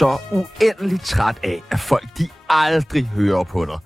Så uendeligt træt af, at folk de aldrig hører på dig.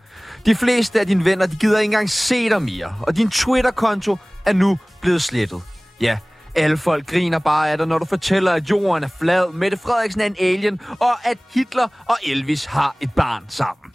De fleste af dine venner, de gider ikke engang se dig mere, og din Twitter-konto er nu blevet slettet. Ja, alle folk griner bare af dig, når du fortæller, at jorden er flad, Mette Frederiksen er en alien, og at Hitler og Elvis har et barn sammen.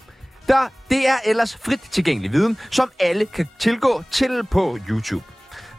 Der, det er ellers frit tilgængelig viden, som alle kan tilgå til på YouTube.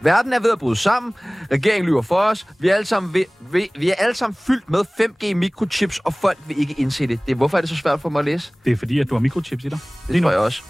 Verden er ved at bryde sammen. Regeringen lyver for os. Vi er alle sammen, ved, ved, vi er alle sammen fyldt med 5G mikrochips, og folk vil ikke indse det. det. Hvorfor er det så svært for mig at læse? Det er fordi, at du har mikrochips i dig. Det Lige nu. tror jeg også.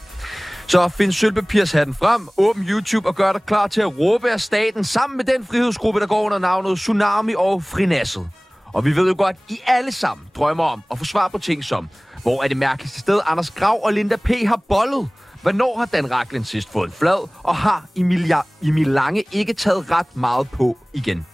Så find sølvpapirshatten frem, åbn YouTube og gør dig klar til at råbe af staten sammen med den frihedsgruppe, der går under navnet Tsunami og Frinasset. Og vi ved jo godt, I alle sammen drømmer om at få svar på ting som, hvor er det mærkeligste sted, Anders Grav og Linda P. har bollet? Hvornår har Dan Racklin sidst fået flad? Og har Emilia, Emil Lange ikke taget ret meget på igen?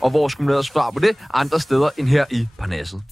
Og hvor skulle man svar på det andre steder end her i Parnasset?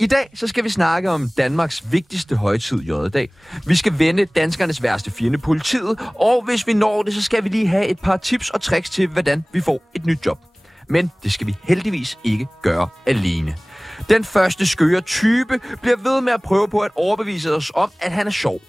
I dag så skal vi snakke om Danmarks vigtigste højtid, J-dag. Vi skal vende danskernes værste fjende, politiet, og hvis vi når det, så skal vi lige have et par tips og tricks til, hvordan vi får et nyt job. Men det skal vi heldigvis ikke gøre alene. Den første skøre type bliver ved med at prøve på at overbevise os om, at han er sjov.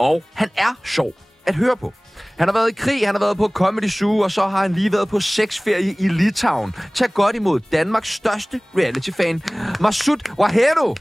Og han er sjov at høre på. Han har været i krig, han har været på Comedy Zoo, og så har han lige været på sexferie i Litauen. Tag godt imod Danmarks største reality-fan, Masud Wahedo.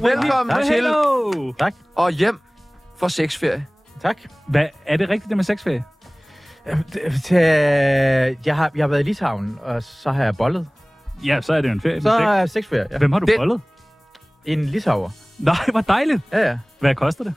Velkommen til Tak. og hjem fra sexferie. Tak. Hvad, er det rigtigt det med sexferie? Jeg har, jeg har været i Litauen, og så har jeg bollet. Ja, så er det jo en ferie. Så sex. jeg sexferie. Ja. Hvem har du Det- bollet? En litauer. Nej, hvor dejligt. Ja, ja. Hvad koster det?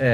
Øh,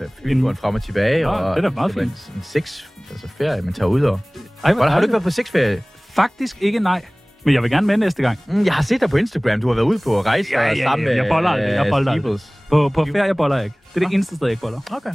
øh, flyturen frem og tilbage. Nå, og det er da meget var fint. En, en sex, altså ferie, man tager ud og... Ej, hvor Hvordan, har du ikke været på sexferie? Faktisk ikke nej. Men jeg vil gerne med næste gang. Mm, jeg har set dig på Instagram. Du har været ude på rejse Ja, ja, ja, sammen med jeg boller aldrig. Jeg øh, boller aldrig. På, på ferie boller jeg ikke. Det er det eneste sted, jeg ikke boller. Okay.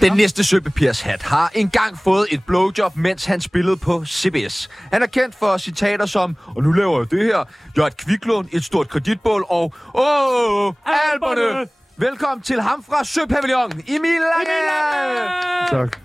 Den næste sølvpapirshat har engang fået et blowjob, mens han spillede på CBS. Han er kendt for citater som, og nu laver jeg det her, jeg er et kviklån, et stort kreditbål, og åh, alberne! Velkommen til ham fra Søpavillon, Emil Lange! Tak.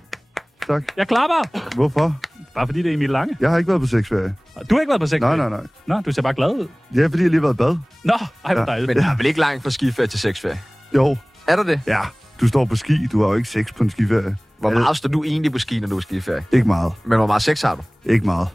Tak. Jeg klapper! Hvorfor? Bare fordi det er Emil Lange. Jeg har ikke været på sexferie. Du har ikke været på sexferie? Nej, nej, nej. Nå, du ser bare glad ud. Det er fordi, jeg lige har været i bad. Nå, ej, hvor Ja, dejligt. Men der er vel ikke langt fra skiferie til sexferie? Jo. Er der det? Ja. Du står på ski. Du har jo ikke sex på en skiferie. Hvor meget står du egentlig på ski, når du er på skiferie? Ikke meget. Men hvor meget sex har du? Ikke meget.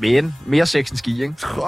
Men mere sex end ski, ikke? Oh,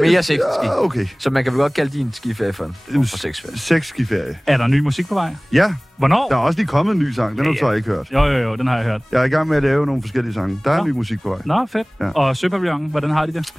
Mere sex end ski. Ja, okay. Så man kan vel godt kalde din skiferie for en form for sexferie. Sex skiferie. Er der ny musik på vej? Ja, Hvornår? der er også lige kommet en ny sang. Den har du Ja, så ikke hørt. Jo, jo, jo, den har jeg hørt. Jeg er i gang med at lave nogle forskellige sange. Der er Nå. ny musik på vej. Nå, fedt. Ja. Og Søpavillon, hvordan har de det?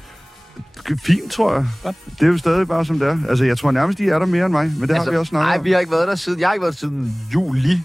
Fint, tror jeg. Godt. Det er jo stadig bare som det er. Altså, jeg tror nærmest, de er der mere end mig. Men det har vi også snakket Nej, vi har ikke været der siden. Jeg har ikke været der siden juli.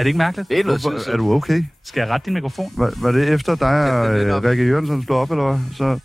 Er det ikke mærkeligt? Det er noget Hvorfor, er du okay? Skal jeg rette din mikrofon? Var, var det efter dig og er øh, op. Rikke Jørgensen slog op, eller hvad? Så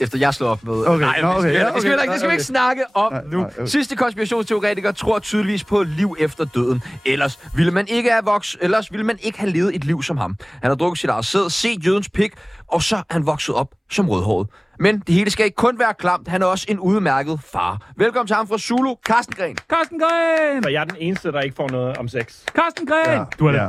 Efter jeg slår op med... Okay, Nej, nå, det skal, okay, vi- ja, det skal vi okay, ikke, skal vi ikke snakke om Nej, nu. nej, okay. Sidste konspirationsteoretiker tror tydeligvis på liv efter døden. Ellers ville man ikke have vokset, ellers ville man ikke have levet et liv som ham. Han har drukket sit eget sæd, set jødens pik, og så er han vokset op som rødhåret. Men det hele skal ikke kun være klamt. Han er også en udmærket far. Velkommen til ham fra Zulu, Carsten Gren. Carsten Gren! Så jeg er den eneste, der ikke får noget om sex. Carsten Gren! Ja, Du har da ja.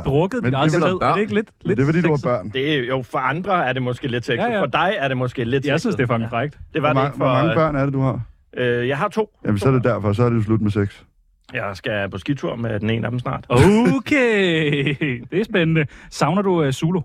drukket Men eget det er det ikke lidt, lidt det er fordi, du har sexet? børn. Det er jo for andre er det måske lidt sexet. Ja, ja. For dig er det måske lidt Jeg synes, det er fucking frækt. Det var Hvor, det ikke hvor for... mange børn er det, du har? Øh, jeg har to. Jamen, så er det derfor. Så er det jo slut med sex. Jeg skal på skitur med den ene af dem snart. Okay, det er spændende. Savner du uh, Zulu?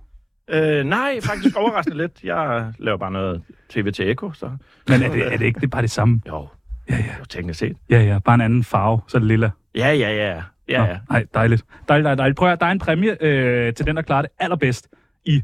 Øh, nej, faktisk overraskende lidt. Jeg laver bare noget tv til Eko, så... Men er det, er det ikke det er bare det samme? Jo, Ja, ja. jo teknisk set. Ja, ja. Bare en anden farve, så er det lilla. Ja, ja, ja. Ja, ja. Nej, dejligt. Dejligt, dejligt, dejligt. Prøv at der er en præmie øh, til den, der klarer det allerbedst i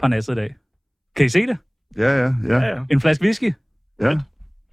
Parnasset i dag. Kan I se det? Ja, ja, ja. ja, ja. En flaske whisky. ja.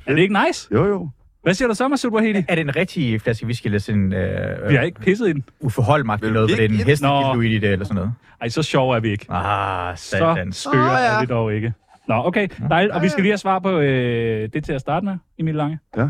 Er det ikke nice? Jo, jo. Hvad siger du så, Masud Wahedi? Er det en rigtig flaske whisky, eller sådan øh, Vi har ikke pisset i den. uforholdmagt Vil noget, hvor det er en hestekildo i det, eller sådan noget? Ej, så sjov er vi ikke. Ah, Så satans. skøre Åh, ja. er vi dog ikke. Nå, okay. Dejligt. Og vi skal lige have svar på øh, det til at starte med, Emil Lange. Ja.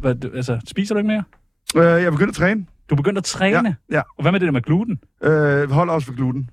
Hvad, du, altså, spiser du ikke mere? Øh, jeg begyndte at træne. Du er begyndt at træne. Ja, ja. Og hvad med det der med gluten? Øh, hold også for gluten.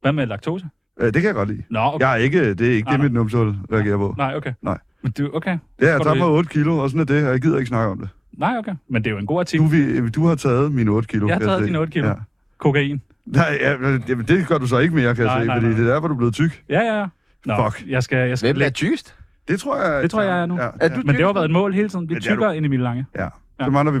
Hvad med laktose? Øh, det kan jeg godt lide. Nå, okay. Jeg er ikke, det er ikke Nej, det, mit numsehul reagerer på. Nej, okay. Nej. Men du, okay. Ja, jeg tager mig 8 kilo, og sådan er det, og jeg gider ikke snakke om det. Nej, okay. Men det er jo en god artikel. Du, vi, du har taget mine 8 kilo. Jeg har taget dine 8 kilo. Ja. Kokain. Nej, ja, men det gør du så ikke mere, kan Nej, jeg se, nej, fordi nej. det er derfor, du er blevet tyk. Ja, ja, ja. Nå, Fuck. Jeg skal, jeg skal Hvem er tyst? Det tror jeg... Det tror jeg er nu. Ja, Er ja, du Men det har været et mål hele tiden. Vi er du- tykker ind i Emil Lange. ja. Så mangler vi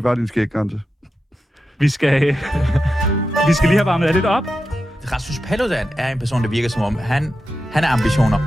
bare din skæggrænse. Vi skal, vi skal lige have varmet lidt op. Rasmus Paludan er en person, der virker som om, han, han har ambitioner.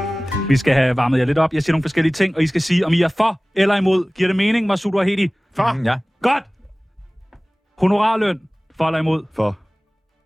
Vi skal have varmet jer lidt op. Jeg siger nogle forskellige ting, og I skal sige, om I er for eller imod. Giver det mening, Masud Wahedi? For. Mm, ja. Godt! Honorarløn. For eller imod? For.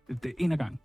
Det er en af gangen.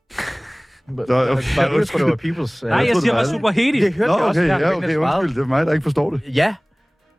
Så, okay, ja, jeg tror, det var Peoples. Nej, jeg troede, siger det Masud Wahedi. Det hørte Nå, jeg også. okay, der, ja, okay, jeg undskyld. Det er mig, der ikke forstår det. Ja,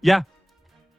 Ja.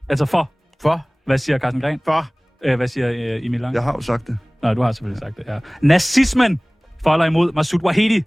Altså for. for. Hvad siger Carsten Gren? For. Øh, hvad siger øh, Emil Lange? Jeg har jo sagt det. Nå, du har selvfølgelig sagt det, ja. Nazismen. For eller imod Masud Wahedi?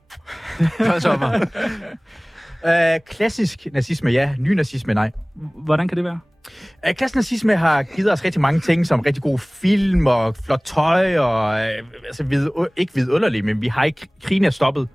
Så, mig. Øh, klassisk nazisme, ja. Ny nazisme, nej. Hvordan kan det være? Øh, klassisk nazisme har givet os rigtig mange ting, som rigtig gode film og flot tøj, og øh, altså, vid, ikke vidunderligt, men vi har ikke, krigen er stoppet.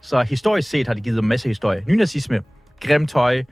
Så historisk set har det givet en masse historie. Ny nazisme, grim tøj,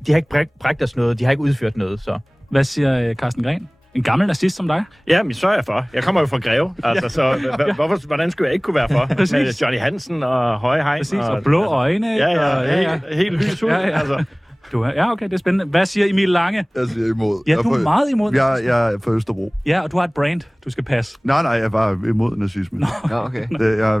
de har ikke brækt os noget, de har ikke udført noget, så... Hvad siger øh, Carsten Gren? En gammel nazist som dig? Ja, men så er jeg for. Jeg kommer jo fra Greve, altså, så h- hvorfor, hvordan skulle jeg ikke kunne være for? Med Johnny Hansen og Høje Hegn. Præcis, og blå øjne. ikke? Ja, ja, Og, ja, helt, helt lys ud. Ja, ja. Altså, Du, er- ja, okay, det er spændende. Hvad siger Emil Lange? Jeg siger imod. Ja, du er for- meget imod Jeg, jeg er fra Østerbro. Ja, og du har et brand, du skal passe. Nej, nej, jeg bare imod nazisme. Ja, okay. Det, jeg,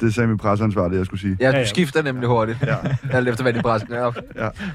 det sagde min presseansvar, det jeg skulle sige. Ja, Ja, du ja. skifter nemlig hurtigt. Ja. Alt efter, hvad de præsten er. Okay.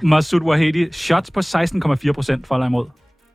Masud Wahedi, shots på 16,4 procent for eller imod.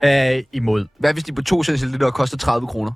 Øh, imod. Hvad hvis de på 2 cl koster 30 kroner?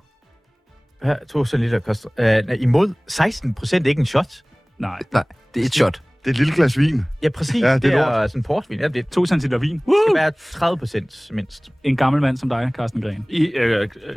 Her, to liter koster. Øh, nej, imod 16 procent ikke en shot. Nej, Nej, det er et shot. Det er et lille glas vin. Ja, præcis. Ja, Ja, det det, er det er sådan portvin. Ja, det 2 cm vin. skal være 30 procent mindst. En gammel mand som dig, Carsten Gren. i, øh, øh,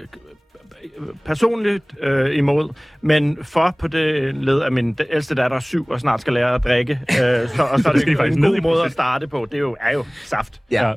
personligt øh, imod, men for på det led, at min ældste datter er syv og snart skal lære at drikke. Øh, så, og så er Det det faktisk en god måde at starte på. Det er jo, er jo saft. Ja. Ja.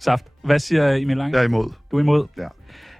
Saft. Hvad siger Emil Lange? Jeg er imod. Du er imod? Ja.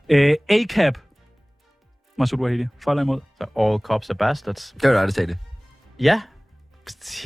Øh, A-cap. Masud Wahedi, for eller imod? Så all cops are bastards. Det var dig, der sagde det. Ja.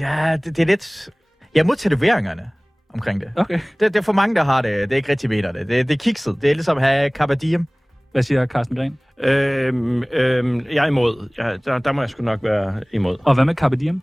Ja, det, det er lidt... Jeg er mod tatoveringerne omkring det. Okay. det. Det er for mange, der har det. Det er ikke rigtig mener det. Det, det er kikset. Det er ligesom at have Carpe Diem. Hvad siger Carsten Gren? Øhm, øhm, jeg er imod. Ja, der, der må jeg sgu nok være imod. Og hvad med Carpe Diem?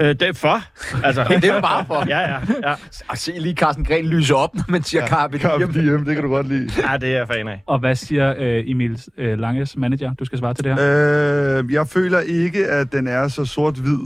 Øh, det er for. Altså, Det er bare for. Ja, ja, ja. Og se lige Carsten Gren lyse op, når man siger ja, Carpe Diem. Diem, det kan du godt lide. Ja, det er jeg fan af. Og hvad siger øh, Emil øh, Langes manager? Du skal svare til det her. Øh, jeg føler ikke, at den er så sort-hvid.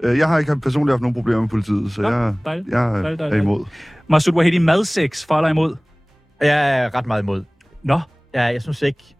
Øh, Jeg har ikke personligt haft nogen problemer med politiet, så Nå, jeg, dejligt. jeg Dejligt, er dejligt. imod. Masud Wahedi, madsex, for eller imod? Jeg er ret meget imod. Nå. Ja, jeg synes ikke...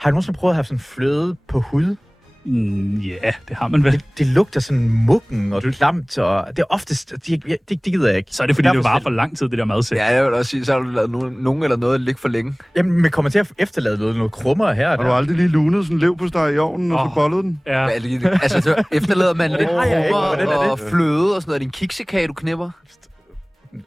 Har du nogensinde prøvet at have sådan fløde på hud? Mm, ja, det har man vel. Det, det lugter sådan muggen og klamt, og det er oftest... Det, det, det gider jeg ikke. Så er det, fordi det Derfor var for lang tid, det der madsex. Ja, jeg vil også sige, så har du lavet nogen, nogen eller noget ligge for længe. Jamen, man kommer til at efterlade noget, noget krummer her og Har du der. aldrig lige lunet sådan en lev på i ovnen, og Åh. så bollet den? Ja. Hvad er det? Altså, så efterlader man lidt krummer er det? og fløde og sådan noget. Er det en kiksekage, du knipper?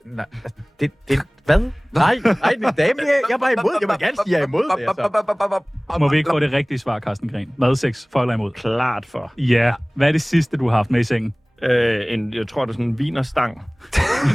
Nej, altså, det, det, hvad? Nej, nej, min dame, jeg, jeg var imod. Jeg vil gerne sige, jeg er imod det, altså. Må vi ikke få det rigtige svar, Carsten Gren? Madsex, for eller imod? Klart for. Ja. Hvad er det sidste, du har haft med i sengen? Øh, en, jeg tror, det er sådan en vinerstang.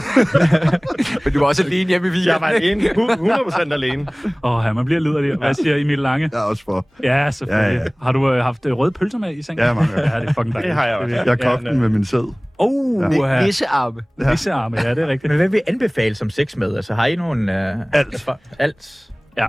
Men du var også alene hjemme i Wien. Jeg var alene, 100% alene. Åh, oh, ja, man bliver liderlig. Hvad siger Emil Lange? Jeg er også for. Ja, selvfølgelig. Ja, Ja, ja. ja. Har du øh, haft øh, røde pølser med i sengen? Ja, mange. Ja, det er fucking dejligt. Det har jeg også. Jeg kogte den med min sæd. Oh, ja. nissearme. Nissearme, ja, det er rigtigt. Men hvad vil I anbefale som sex med? Altså, har I nogen... Uh, Alt. Alt. Ja.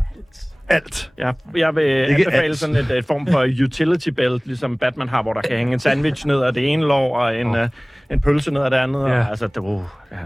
Alt. Jeg, jeg vil Ikke anbefale alt. sådan et, et form for utility belt, ligesom Batman har, hvor der kan hænge en sandwich ned af det ene lår, og en, oh. uh, en pølse ned af det andet. Ja. Og, altså, det, uh, ja.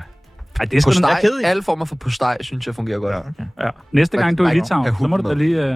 Ej, det er sgu da- Postej, kedeligt. alle former for postej, synes jeg fungerer godt. Ja. Ja. Næste gang du er i Litauen, så må du da lige øh,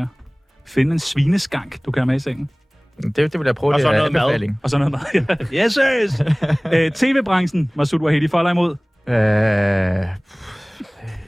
finde en svineskank, du kan have med i sengen. Det, det vil jeg prøve, Og det så noget mad. anbefaling. Og sådan noget mad. yes, yes! øh, TV-branchen, Masud Wahedi, for eller imod? Øh,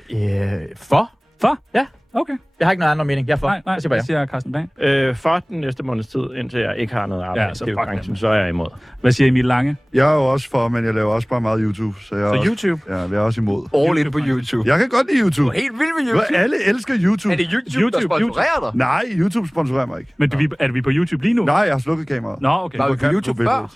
øh, for? For? Ja. Okay. Jeg har ikke noget andet mening. Jeg er for. Nej, nej, Jeg siger ja. siger Carsten Bang? Øh, for den næste måneds tid, indtil jeg ikke har noget arbejde Ja, så fuck branchen, så er jeg imod. Hvad siger Emil Lange? Jeg er jo også for, men jeg laver også bare meget YouTube, så jeg er, Så også, YouTube? ja, jeg er også imod. All in på YouTube. Jeg kan godt lide Du YouTube. er helt vild med Hvor YouTube. alle elsker YouTube. Er det YouTube, YouTube, der sponsorerer dig? Nej, YouTube sponsorerer mig ikke. Men du, vi, er vi på YouTube lige nu? Nej, jeg har slukket kameraet. Nå, okay. Var vi Du på YouTube før?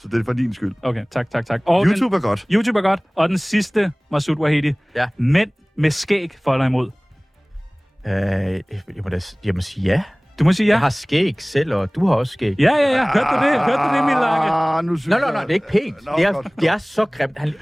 Så det er for din skyld. Okay, tak, tak, tak. Og YouTube er godt. Den, YouTube er godt. Og den sidste, Masud Wahedi. Ja. Mænd med skæg for eller imod? Øh, jeg, må da, jeg må sige ja. Du må sige ja. Jeg har skæg selv, og du har også skæg. Ja, ja, ja. Hørte du det? Hørte du det, Emil Lange? Ah, nu synes Nå, nå, nå, det er ikke pænt. Nå, Det er, godt. det er så grimt. Han...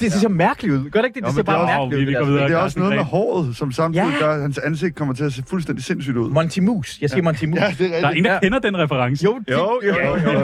Det ser så mærkeligt ud. Gør det ikke det? Det men ser det er bare også- mærkeligt vi ud. det er også noget med håret, som samtidig Ja. gør, at hans ansigt kommer til at se fuldstændig sindssygt ud. Monty Moose. Jeg siger Monty Moose. Ja, det er Der er ingen, der Ja. kender den reference. Jo, det- Jo, jo, jo, jo, jo,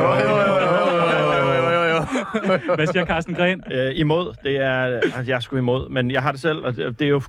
Hvad siger Carsten Gren? Øh, imod, det er, altså, jeg er sgu imod, men jeg har det selv, og det det er jo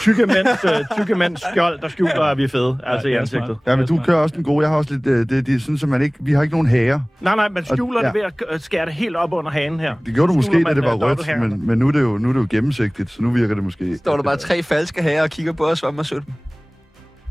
tykke mænds, øh, tykke mænds skjold, der skjuler, at vi er fede, altså i det er ansigtet. Ja, men du Det er kører også den gode. Jeg har også lidt... Øh, det, det er sådan, at man ikke... Vi har ikke nogen hager. Nej, nej, man skjuler Og- det ved at skære det helt op under hanen her. Det gjorde du måske, da det var rødt, men, men nu, er det jo, nu er det jo gennemsigtigt, så nu virker det måske... Står der bare tre falske herrer og kigger på os, hvor man sødt.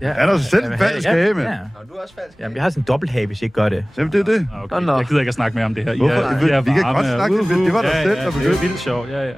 Ja, Han er selv en falsk ja, hage, mand. Ja. Nå, du er også falsk. Jamen, jeg har sådan en dobbelthage, hvis jeg ikke gør det. Jamen, det er det. Okay. Nå, nå. Jeg gider ikke at snakke mere om det her. Hvorfor? Vi- I er vi kan godt snakke lidt. Det var dig ja, selv, ja, der Det er begyndte. vildt sjovt. Ja, ja.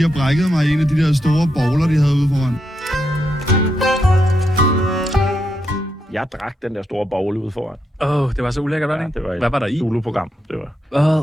Jeg brækkede mig i en af de der store bowler, de havde ude foran. Jeg drak den der store bogle ude foran. Åh, oh, det var så ulækkert, var det Ja, ikke? det var et Hvad var der i? Zulu-program. Det var. Hvad?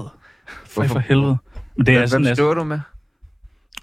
For, for helvede. Men det er Hvem sådan, støver du med?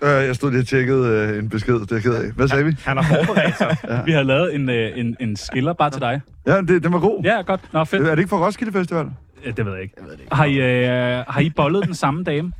Øh, jeg stod lige og tjekkede øh, en besked, det er jeg ked af. Hvad sagde vi? Han har forberedt sig. Vi har lavet en, øh, en, en skiller bare til dig. Ja, det, den var god. Ja, godt. Nå, fedt. Er det ikke fra Roskilde Festival? Ja, det ved jeg ikke. Har I, øh, har I bollet den samme dame?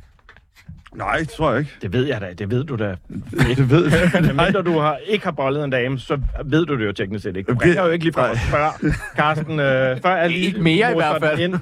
Nej, det tror jeg ikke. Det ved jeg da, det ved du da. Det ved jeg. Men mindre du har, ikke har bollet en dame, så ved du det jo teknisk set ikke. Du ringer jo ikke lige fra spørge Carsten, øh, før jeg lige Ikke mere i hvert fald. den Ind.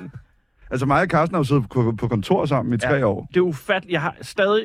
Altså mig og Carsten har jo siddet på, på kontor sammen i tre Ja. år. Det er ufatteligt. Jeg har stadig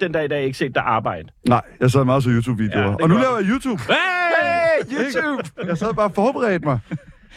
den dag i dag ikke set dig arbejde. Nej, jeg sad meget så YouTube-videoer. Ja, og nu laver jeg YouTube. Hey, YouTube! Jeg sad bare og forberedte mig.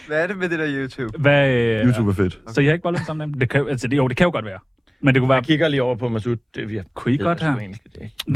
Hvad er det med det der YouTube? Hvad, øh, YouTube er fedt. Så I har ikke bollet den samme dame? Det kan, altså, det, jo, det kan jo godt være. Men det kunne være... Jeg kigger lige over på Masud. Det, vi Kunne I godt her?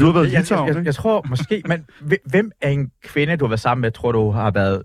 Du har været i Jeg, jeg, Litauen, jeg, ikke? jeg tror måske... Men hvem- er en kvinde, du har været sammen med, tror du har været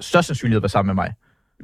størst sandsynlighed at være sammen med mig?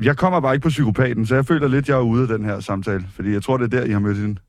Jeg kommer bare ikke på psykopaten, så jeg føler lidt, jeg er ude af den her samtale. Fordi jeg tror, det er der, I har mødt hende.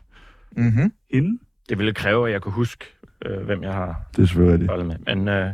Mm-hmm. Hende? Det ville kræve, at jeg kunne huske, øh, hvem jeg har Det er selvfølgelig med. Men øh,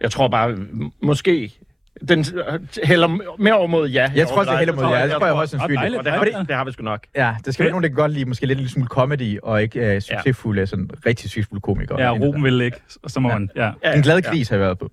jeg tror bare, m- måske... Den øh, hælder mere over mod ja. Jeg tror også, det hælder mod jer. Det tror jeg højst sandsynligt. Og det har, vi, det har vi sgu nok. Ja, det skal være nogen, der kan godt lide måske lidt en smule comedy, og ikke uh, succesfulde, sådan rigtig succesfulde komikere. Ja, Ruben vil ikke. Og så må Ja. man... Ja. Ja, En glad ja, gris har jeg været på.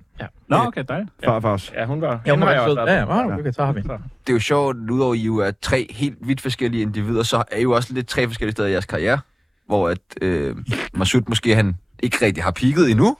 Nå, okay, dejligt. Farfars. Ja, hun var... Ja, hun var sød. Ja, ja, okay, så har vi. Det er jo sjovt, at udover at I jo er tre helt vidt forskellige individer, så er I jo også lidt tre forskellige steder i jeres karriere, hvor at øh, Masud måske han ikke rigtig har peaked endnu,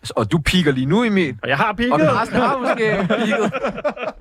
Altså, og du piker lige nu, Emil. Og jeg har Og pigget. Carsten har måske peaked.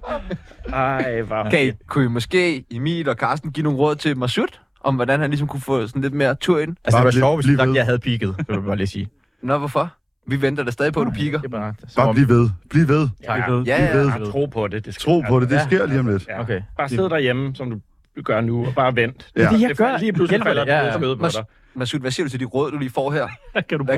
Ej, hvor... Kan I, kunne I måske, Emil og Carsten, give nogle råd til Masud, om hvordan han ligesom kunne få sådan lidt mere tur ind? Altså, det Bare var bliv- sjovt, hvis bliv du sagt, ved. jeg havde peaked. Det vil jeg bare lige sige. Nå, hvorfor? Vi venter da stadig på, at du piker. Det er bare... Så, Bare bliv ved. Bliv ved. Ved. Ja, Bliv ved. ja. Ja, tro på det. det skal, Tro på det. Det Ja. sker lige om lidt. Ja. Okay. Bare sid derhjemme, som du gør nu, og bare vent. Ja. Det, jeg Det gør, lige pludselig hjælper falder det. Ja, ja, på dig. Masud, hvad siger du til de råd, du lige får her? Kan du Hvad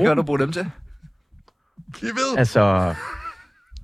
kan du bruge dem til? Bliv ved. Altså,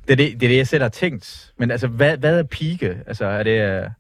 det er det, det, er det jeg selv har tænkt. Men altså, hvad, hvad er pike? Altså, er det... øh,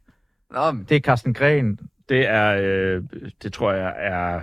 Nå, men Det er Carsten Gren. Det er, øh, det tror jeg er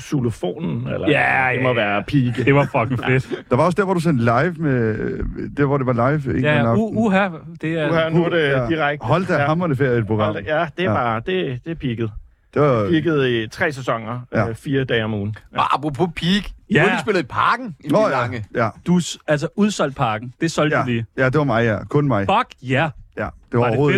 xylofonen, eller Ja, det ja, må ja. være pike. Det var fucking fedt. Der var også der, hvor du sendte live med... øh, Der, hvor det var live. Ikke Ja, en ja, aften. u- uha, det er... Her, nu er det Ja. direkte. Hold da Ja. hammerne ferie et program. Hold da- Ja, det er Ja. bare, det, det er peaket. Det var... Peaket i tre sæsoner, Ja. ja. øh, fire dage om ugen. Ja. og apropos peak. I Ja. ja. spillet i parken i Nå, ja. lange. Ja. Du, altså, udsolgt parken. Det solgte Ja. du lige. ja, det var mig, ja. Kun mig. Fuck ja. Ja, det var, det overhovedet fedt?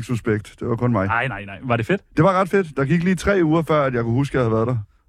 ikke suspekt. Det var kun mig. Nej, nej, nej. Var det fedt? Det var ret fedt. Der gik lige tre uger før, at jeg kunne huske, at jeg havde været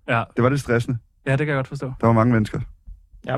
der. Ja, Det var lidt stressende. ja det kan jeg godt forstå. Der var mange mennesker. Ja.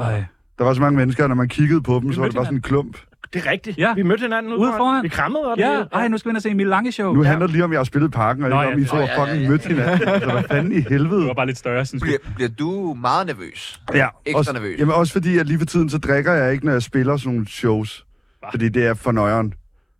Der var så mange mennesker, og når man kiggede på dem, så var det bare sådan en klump. Det er rigtigt. Ja. Vi mødte hinanden ude, Ude foran. Vi krammede og det Ja, hele. ej, nu skal vi ind og se Emil Lange show. Nu ja. handler det lige om, at jeg har spillet parken, og Nå, ikke ja, om, I det- to har ja, ja, fucking ja. mødt hinanden. Altså, hvad fanden i Det helvede? var bare lidt større, synes jeg. Bliver, bliver du meget nervøs? Ja, Ekstra også, nervøs. Jamen også fordi, at lige for tiden, så drikker jeg ikke, når jeg spiller sådan nogle shows. Hva? Fordi det er for nøjeren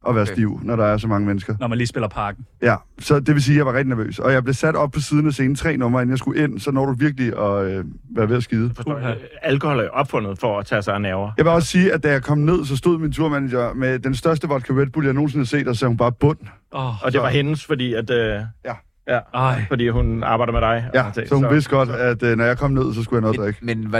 at være Okay. stiv, når der er så mange mennesker. Når man lige spiller parken. Ja, så det vil sige, at jeg var rigtig nervøs. Og jeg blev sat op på siden af scenen tre numre, inden jeg skulle ind, så når du virkelig at øh, være ved at skide. Forstår jeg. Alkohol er opfundet for at tage sig af nerver. Jeg vil også sige, at da jeg kom ned, så stod min turmanager med den største vodka Red Bull, jeg nogensinde har set, og så sagde hun bare bund. Åh, Og det var hendes, fordi at... Øh, Ja. Ja, ej. fordi hun arbejder med dig. og Ja, ting. så hun vidste godt, at øh, når jeg kom ned, så skulle jeg noget at drikke. Men, men var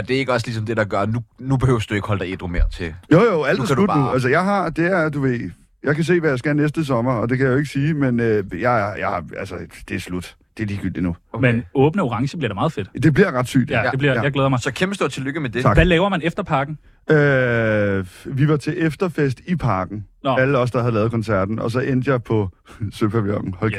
det ikke også ligesom det, der gør, nu, nu behøver du ikke holde dig ædru mere til? Jo, jo, alt er slut nu. bare- Altså, jeg har, det er, du ved, jeg kan se, hvad jeg skal næste sommer, og det kan jeg jo ikke sige, men øh, jeg, er- jeg, er- altså, det er slut. det er ligegyldigt nu. Okay. Men åbne orange bliver da meget fedt. Det bliver ret sygt. Ja, det bliver, Ja. jeg glæder mig. Så kæmpe stort tillykke med det. Tak. Hvad laver man efter parken? Øh, vi var til efterfest i parken. Nå. Alle os, der havde lavet koncerten. Og så endte jeg på Søpavillonen. Hold Ja.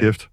kæft.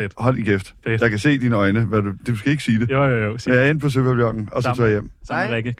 Fedt. Hold i kæft. Fedt. Jeg kan se i dine øjne. Hvad du, du skal ikke sige det. Jo, jo, jo. Sig jeg endte på Søpavillonen, og så tog jeg hjem. sammen med. Rikke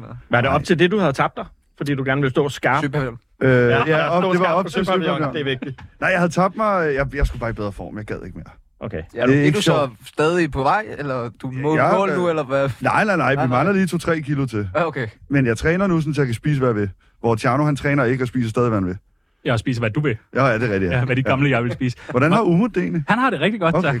noget. Var det op til det, du havde tabt dig? Fordi du gerne ville stå skarp? Søpavillon. Øh, ja, og op, det var op på til Søpavillonen. Det er vigtigt. Nej, jeg havde tabt mig. Jeg, jeg skulle bare i bedre form. Jeg gad ikke mere. Okay. Er du, Det er er ikke du så stadig på vej, eller du må Ja, mål nu, eller hvad? Nej, nej, nej. Vi nej. mangler lige 2-3 kilo til. Ja, okay. Men jeg træner nu, så jeg kan spise, hvad jeg vil. Hvor Tjerno, han træner ikke og spiser stadig, hvad han vil. Jeg spiser, hvad du vil. Ja, ja, det er rigtigt. Ja, hvad de gamle, jeg vil spise. Hvordan har Umut det egentlig? Han har det rigtig godt, Okay, tak.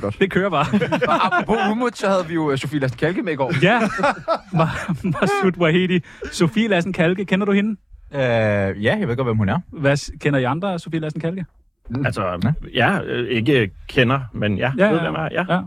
godt. Det kører bare. Og apropos Umut, så havde vi jo øh, Sofie Lassen Kalke med i går. ja, Ma- Masud Wahedi. Sofie Lassen Kalke, kender du hende? Øh, ja, jeg ved godt, hvem hun er. Hvad kender I andre Sofie Lassen Kalke? Altså, ja, øh, ikke kender, men ja, Ja, ved ja. hvem er. Ja. ja.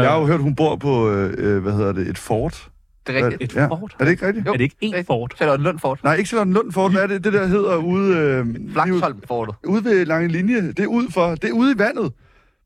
Jeg har jo hørt, hun bor på, øh, øh, hvad hedder det, et fort. Det er rigtigt. Et Ja. fort? Er det ikke rigtigt? Jo. Er det ikke én fort? Charlotte Lund Fort. Nej, ikke Charlotte Lund Fort. Hvad er det, det der hedder ude... Øh, Flaksholm Fortet. ude ved lange linje. Det er ud for, det er ude i vandet.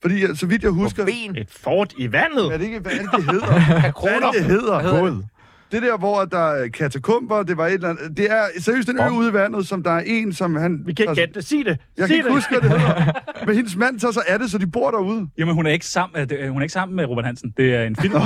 Fordi øh, så vidt jeg husker... På ben. Et fort i vandet. Er det ikke, hvad er det, det hedder? Hvad er det, det hedder? Hvad hedder det? Det der, hvor der er katakomber, det var et eller andet... Det er seriøst en ø ude i vandet, som der er en, som han... Vi kan ikke gætte det. Sig det. Jeg Sig kan ikke det. huske, hvad det hedder. Men hendes mand tager sig af det, så de bor derude. Jamen, hun er ikke sammen, øh, det- hun er ikke sammen med Robert Hansen. Det er en film.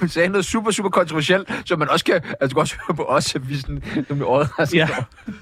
Hun sagde noget super, super kontroversielt, så man også kan, altså du kan også høre på os, at vi sådan, nogle overrasket. ja.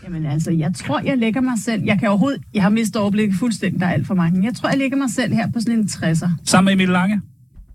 Jamen altså, jeg tror, jeg lægger mig selv... Jeg kan overhovedet... Jeg har mistet overblikket fuldstændig, der er alt for mange. Jeg tror, jeg lægger mig selv her på sådan en 60'er. Sammen med Emil Lange.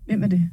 Hvem er det?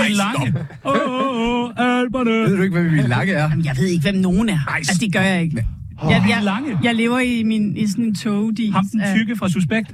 Emil Lange. Åh, åh, åh, alberne. Ved du ikke, hvad Emil Lange er? Jamen, jeg ved ikke, hvem nogen er. Altså, det gør jeg ikke. Jeg, jeg, jeg lever i, min, i sådan en togdis. Ham den tykke fra Suspekt.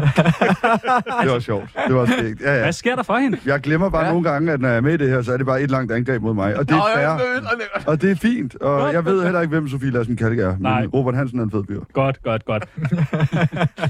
Det var sjovt. Det var skægt. Ja, ja. Hvad sker der for hende? Jeg glemmer bare Ja. nogle gange, at når jeg er med i det her, så er det bare et langt angreb mod mig. Og det er fair. Og det er fint. Og jeg ved heller ikke, hvem Sofie Lassen Kalke er. Men Nej. Robert Hansen er en fed fyr. Godt, godt, godt.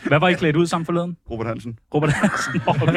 Hvad var I klædt ud sammen forleden? Robert Hansen. Robert Hansen. Okay.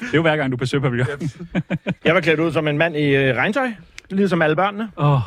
Det er jo hver gang, du besøger pavillonen. Jeg var klædt ud som en mand i øh, regntøj, ligesom alle børnene. Åh,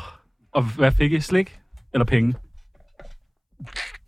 og hvad fik I? Slik? Eller penge?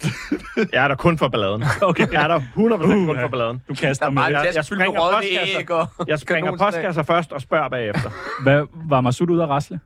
Jeg er der kun for balladen. Okay. Jeg er der 100% kun Uh, ja. for balladen. Du kaster er bare Jeg- jeg, springer postkasser. og... Jeg springer postkasser først og spørger bagefter. Hvad var Masud ude at rasle?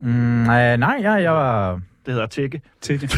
Mm, nej, nej, jeg, jeg var... Det hedder tikke. Til det.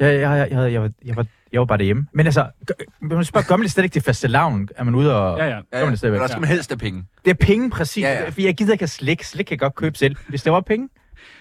Jeg, jeg, jeg, jeg, jeg, var, jeg, var, jeg var bare derhjemme. Men altså, gør, man spørger, gør man det slet ikke til faste lavn? Er man ude og... Ja, ja. Ja, Gør man det stadigvæk? men der skal man helst have penge. Det er penge, præcis. Ja, Ja, ja. ja. For jeg gider ikke have slik. Slik kan jeg godt købe selv. Hvis det var penge,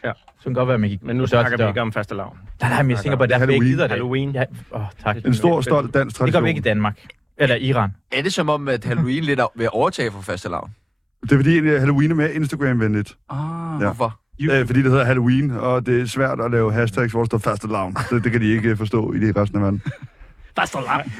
Ja. så kan det godt være, at man gik Men nu snakker vi ikke om faste lavn. Nej, nej, men jeg tænker på, at derfor jeg ikke gider det. Halloween. Ja, åh, tak. En stor, stolt dansk Det gør tradition. vi ikke i Danmark. Eller Iran. Er det som om, at Halloween lidt er ved at overtage for faste lavn? Det er fordi, at Halloween er mere Instagram-venligt. Ah, Ja. Hvorfor? Øh, fordi det hedder Halloween, og det er svært at lave hashtags, hvor der står faste lavn. Det, det kan de ikke øh, forstå i det resten af verden.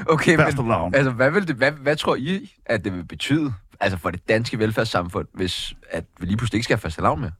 Okay, Faste men, lavn. altså, hvad, vil det, hvad, hvad tror I, at det vil betyde altså for det danske velfærdssamfund, hvis at vi lige pludselig ikke skal have faste lavn mere?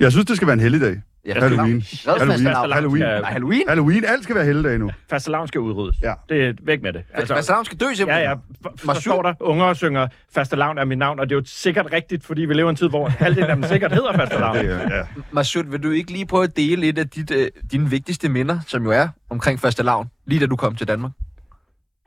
Jeg synes, det skal være en helligdag. Ja, Halloween. Halloween. fastelavn? Halloween. Halloween? Halloween, alt skal være helligdag nu. Faste lavn skal udryddes. Ja. Det er væk med det. Altså, faste lavn skal dø Ja, simpelthen. ja. For, forstår der, unger synger faste lavn er mit navn, og det er jo sikkert rigtigt, fordi vi lever i en tid, hvor halvdelen af dem sikkert hedder faste lavn. Det, er- ja. Masud, vil du ikke lige prøve at dele lidt af dit, øh, dine vigtigste minder, som jo er omkring faste lavn, lige da du kom til Danmark?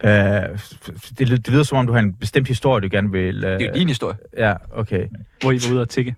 Uh, det, det lyder som om, du har en bestemt historie, du gerne vil... Uh, Det er din historie. Ja, okay. hvor I var ude at tikke.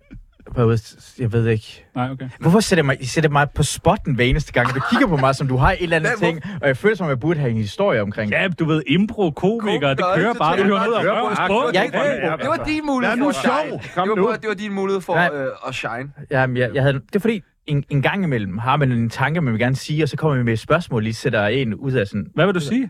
Jeg ved ikke. Nej, okay. Hvorfor sætter mig, sætter mig på spotten hver eneste gang? Du kigger på mig, som du har et eller andet Hvad, ting, og jeg føler som om, jeg burde have en historie omkring. Ja, du ved, impro, komiker, det kører bare. Du hører ned og Kører røver på. Jeg er ikke. Det var din mulighed for at shine. Kom det, nu. var, det var din mulighed for øh, at shine. Jamen, jeg, jeg havde, det er fordi, en, en gang imellem har man en tanke, man vil gerne sige, og så kommer man med et spørgsmål, lige sætter en ud af sådan... Hvad vil du sige?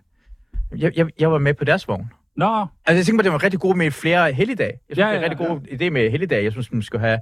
Jeg, jeg, jeg var med på deres vogn. Nå, Altså, jeg tænker på, det var rigtig god med flere helligdage. Jeg synes, Ja, ja, det er ja, en rigtig god idé med helligdage. Jeg synes, man skal have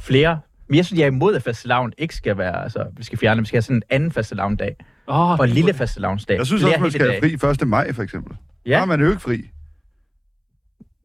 flere. Men jeg synes, jeg er imod, at fastelavn ikke skal være... Altså, vi skal fjerne, vi skal have sådan en anden fastelavndag. oh, Og en lille fastelavnsdag. Jeg synes også, man skal have fri 1. maj, for eksempel. Ja. Der er man jo ikke fri.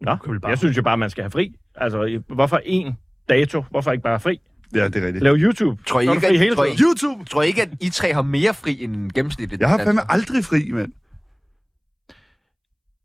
Nå, bare- jeg synes jo bare, man skal have fri. Altså, hvorfor en dato? Hvorfor ikke bare fri? Ja, det er rigtigt. Lav YouTube. Tror I ikke, at- hele tror I-. YouTube! Tror I ikke, at I tre har mere fri end gennemsnitligt? Jeg har fandme aldrig fri, mand.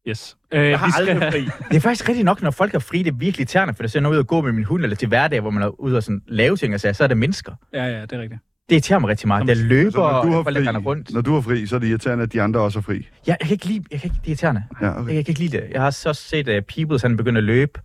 Yes. Øh, Jeg har vi skal aldrig fri. det er faktisk rigtigt nok, når folk har fri, det er virkelig irriterende, for det er ud og gå med min hund, eller til hverdag, hvor man er ude og sådan lave ting og sager, så er det mennesker. Ja, ja, det er rigtigt. Det irriterer mig rigtig meget. Som- Det løber, Altså, når, du har og folk, der render fri, rundt. når du har fri, så er det irriterende, at de andre også er fri. Ja, jeg kan ikke lide, jeg kan ikke, det er irriterende. Ja, Jeg, okay. jeg kan ikke lide det. Jeg har også set uh, Peoples, han begynder at løbe.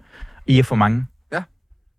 I er for mange.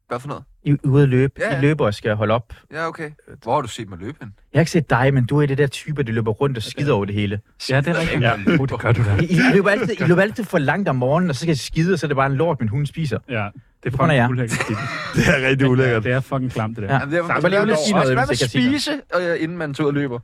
Hvad for noget? I ude at løbe. Ja, Ja. I løber og skal holde op. Ja, okay. Hvor har du set mig løbe hen? Jeg har ikke set dig, men du er det der type, der løber rundt og skider over det hele. Ja, det er rigtigt. Ja. Uh, det gør du da. I, I, løber altid, I løber altid for langt om morgenen, og så skal I skide, og så er det bare en lort, min hund spiser. Ja, det er fucking ulækkert. Det er rigtig ulækkert. Det er fucking klamt, det der. Ja. Jamen, det er, Samme hvad lige med, lidt noget, jeg kan sige spise, øh, inden man ud og løber?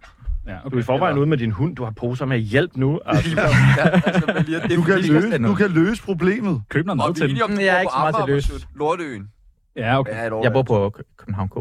Ja, Du er i forvejen ude med din hund. Du har poser med hjælp nu. Altså. ja, altså, lige at Du kan, løse, du kan løse problemet. Køb noget mad til dem. Mm, jeg er ikke så meget til Amager, løs. Masud. Lorteøen. Ja, okay. Ja, et år. Jeg bor på Kø- København K.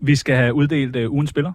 Vi skal have uddelt uh, ugens spiller.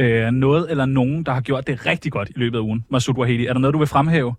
Uh, noget eller nogen, der har gjort det rigtig godt i løbet af ugen. Masud Wahedi, er der noget, du vil fremhæve?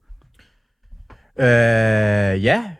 Øh, ja.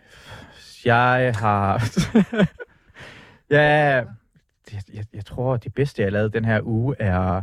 Jeg har... ja, jeg, jeg tror, det bedste, jeg har lavet den her uge, er...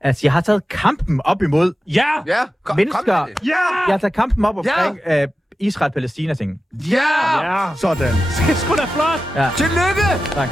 Altså, jeg har taget kampen op imod... Ja! Ja, kom, Mennesker. kom. Ja! Jeg har taget kampen op omkring ja. uh, Israel-Palæstina-ting. Ja! Ja. Sådan. Det er sgu da flot! Tillykke! Tak.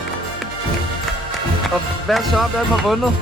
Og hvad så? Hvem har vundet?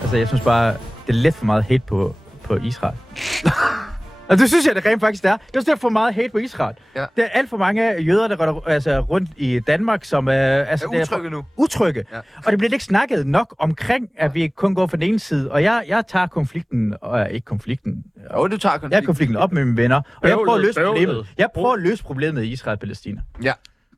Altså, jeg synes bare, det er lidt for meget hate på, på Israel. Og det synes jeg, det rent faktisk er. Det er også for meget hate på Israel. Ja. Der er alt for mange jøder, der går altså, rundt i Danmark, som øh, altså, Er det utrygge nu. for, utrygge. Ja. Ja. Og det bliver ikke snakket nok omkring, at vi kun går fra den ene side. Og jeg, jeg tager konflikten, og ikke konflikten, Jo, du tager jeg konflikt. er konflikten op med mine venner. Og jeg prøver at løse Bøvlet, problemet. bøvlet. Jeg prøver at løse problemet i Israel-Palæstina.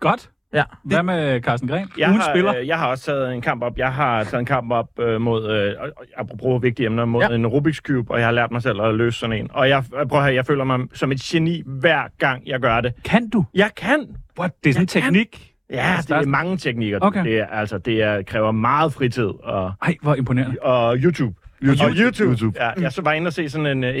Godt. Ja. Hvad med Carsten Gren? Jeg har, spiller? øh, jeg har også taget en kamp op. Jeg har taget en kamp op øh, mod, øh, apropos vigtige emner, mod Ja. en Rubik's Cube, og jeg har lært mig selv at løse sådan en. Og jeg, prøv at høre, jeg føler mig som et geni hver gang, jeg gør det. Kan du? Jeg kan! What? Det er sådan en kan. teknik. Ja, det er mange teknikker. Okay. Det, er, altså, det er, kræver meget fritid og, Ej, hvor imponerende. og YouTube. YouTube. Og YouTube. YouTube. Ja, jeg så var inde og se sådan en uh,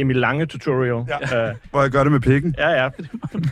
Emil Lange tutorial. Ja, uh, Hvor jeg gør det med pikken. ja. ja.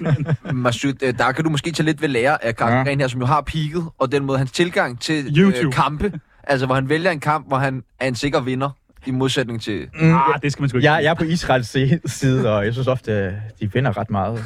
Masud, øh, der kan du måske tage lidt ved lære af Carsten Ja. Her, som jo har peaked, og den måde hans tilgang til YouTube. Øh, kampe, altså hvor han vælger en kamp, hvor han er en sikker vinder, i modsætning til... Mm, Ah, det skal man sgu ikke jeg, jeg er på Israels side, og jeg synes ofte, de vinder ret meget, øh,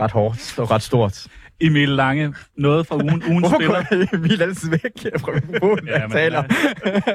ret hårdt og ret stort. Emil Lange, noget fra ugen, ugens Hvorfor spiller. går Emil altid væk fra mikrofonen, Ja, men, taler?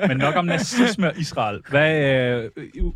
men nok om nazisme og Israel. Hvad, øh,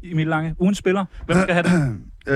Emil Lange, ugens spiller? Hvem skal have den? Øh,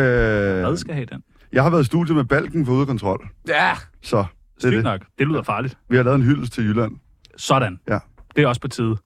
Hvad skal have den? jeg har været i studiet med Balken for udekontrol. Ja, Så det er Sygt det. nok. Det lyder farligt. Vi har lavet en hyldest til Jylland. Sådan. Ja. Det er også på tide.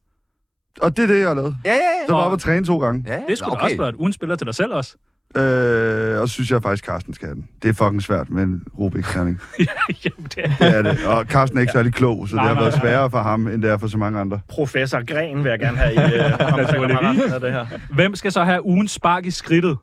Og det er det, jeg har lavet. ja, ja. Så var jeg oppe at træne to gange. ja. Det skulle Nå, da også være et ugens spiller til dig selv også. Øh, og så synes jeg faktisk, Carsten skal have den. Det er fucking svært med en Rubik-terning. Jamen, det er Det er det. Og Carsten er ikke særlig klog, så Nej, det har nej, været nej. sværere for ham, end det er for så mange andre. Professor Gren vil jeg gerne have i uh, Naturligvis. af det her. Hvem skal så have ugens spark i skridtet?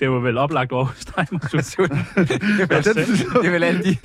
Det var vel oplagt over hos dig, Masud. det, er vel, det er vel alle de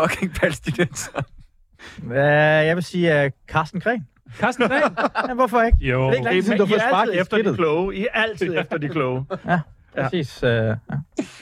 fucking palæstinenser. Uh, jeg vil sige uh, Carsten Gren. Carsten Gren? Ja, hvorfor ikke? Jo. Det er ikke lang tid siden, du har I fået spark altid i efter de skridtet. kloge. I er altid efter de kloge. Ja, præcis. Uh, ja.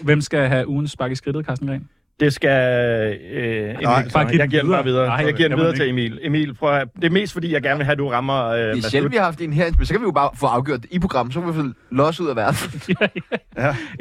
Hvem skal have ugens spark i skridtet, Carsten Gren? Det skal øh, Emil. Nej, bare jeg giver den bare videre. Nej, jeg giver den videre til Emil. Emil, prøv at, det er mest fordi, jeg gerne vil have, at du rammer øh, Det er sjældent, vi har haft en her, men så kan vi jo bare få afgjort i programmet, så kan vi få los ud af verden.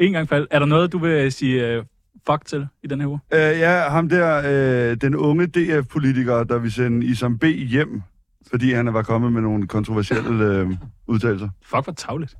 En gang fald. Er der noget, du vil sige uh, fuck til i den her uge? Øh, ja, ham der, øh, den unge DF-politiker, der vil sende Isam B. hjem, fordi han var kommet med nogle kontroversielle øh, udtalelser. Fuck, hvor tavligt.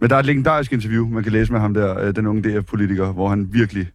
Men der er et legendarisk interview, man kan læse med ham der, øh, den unge DF-politiker, hvor han virkelig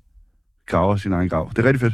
graver sin egen grav. Det er rigtig fedt.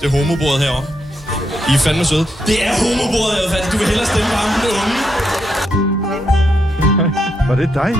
Det er homobordet herovre. I er fandme søde. Det er homobordet, jeg fandt. Du vil hellere stemme på ham, den unge. Var det dig?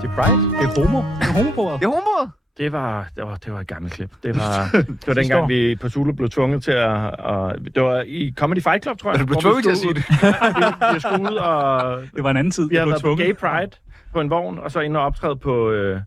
Til Pride? Det er homo. Det er homobordet. Det er homoet. Det var, det var, det var et gammelt klip. Det var, det var dengang, vi på Zulu blev tvunget til at... Og, det var i Comedy Fight Club, tror jeg. Du blev tvunget til at sige det. Vi, vi skulle ud, og Det var en anden tid. vi havde blev været på tvunget. Gay Pride på en vogn, og så ind og optræde på, øh,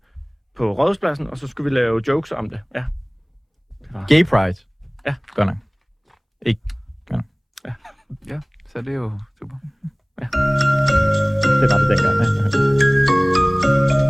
på Rådhuspladsen, og så skulle vi lave jokes om det. Ja. Gay Pride. Ja. Godt nok. Ikke. Så det er jo super. Det var det dengang. Ja.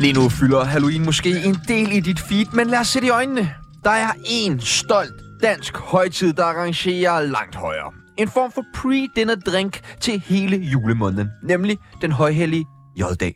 Lige nu fylder Halloween måske en del i dit feed, men lad os se i øjnene. Der er en stolt dansk højtid, der arrangerer langt højere. En form for pre-dinner drink til hele julemåneden, nemlig den højhellige J-dag.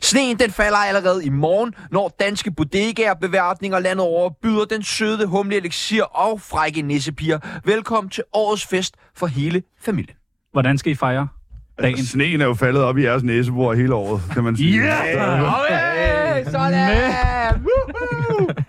Sneen den falder allerede i morgen, når danske bodegaer, beværtninger landet over byder den søde humle elixir og frække nissepiger. Velkommen til årets fest for hele familien. Hvordan skal I fejre dagen? Sneen er jo faldet op i jeres næsebor hele året, kan man sige. Yeah! Okay, sådan!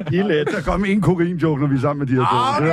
Gillet. Der kom en kokain-joke, når vi er sammen med de her to. Det.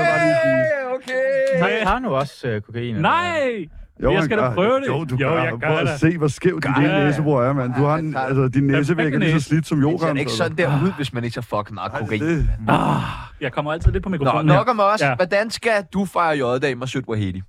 Okay, okay. Jeg har nu også øh, kokain. Nej! Jo, Jeg skal da prøve det. Jo, du Jo, jeg gør at det. se, hvor skævt dit Ja, lille næsebor er, mand. Du har en, altså, din næsevæg er lige så slidt som Det yoghurt. ser ikke sådan der ud, hvis man ikke tager fucking meget kokain. Det, Ah, jeg kommer altid lidt på Nå, mikrofonen nok her. om os. Ja. Hvordan skal du fejre J-dag med Sødt Wahedi?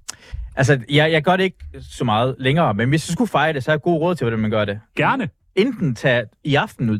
Altså, jeg, jeg gør det ikke så meget længere, men hvis jeg skulle fejre det, så har jeg god råd til, hvordan man gør det. Gerne. Enten tage i aften ud,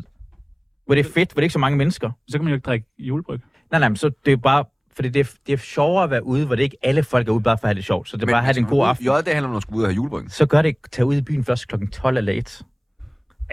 hvor det er fedt, hvor det er ikke så mange mennesker. Så kan man jo ikke drikke julebryg. Nej, nej, men så det er bare... Fordi det er, det er sjovere at være ude, hvor det ikke alle folk er ude bare for at have det sjovt. Så det er bare at have det en god aften. J-dag handler om, at man skal ud og have julebryggen. Så gør det ikke. Tag ud i byen først kl. 12 eller late.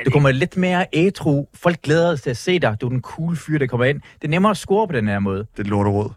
Du kommer lidt mere ædru. Folk glæder sig til at se dig. Du er den cool fyr, der kommer ind. Det er nemmere at score på den her måde. det er lorteråd.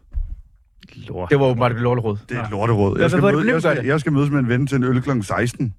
Lort. Det var åbenbart et lorteråd. Det er et lorteråd. Jeg skal, møde, jeg, skal, jeg skal mødes med en ven til en øl kl. 16.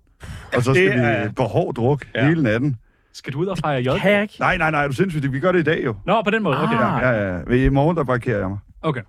Og så skal Det vi på hård druk Ja. hele natten. Skal du ud og fejre J? Kan jeg ikke? Nej, nej, nej, er du sindssygt? Vi gør det i dag jo. Nå, på den måde. Okay. Ah. Ja, ja, ja. I morgen, der parkerer jeg mig. okay.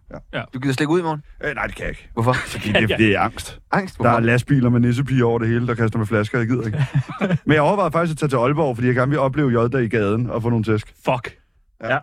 Du gider slet ikke ud i morgen? Øh, nej, det kan jeg ikke. Hvorfor? Fordi det, det er angst. Angst? Der er Hvorfor? lastbiler med nissepiger over det hele, der kaster med flasker. Jeg gider ikke. Men jeg overvejede faktisk at tage til Aalborg, fordi jeg gerne vil opleve J-dag i gaden og få nogle tæsk. Fuck. Ja,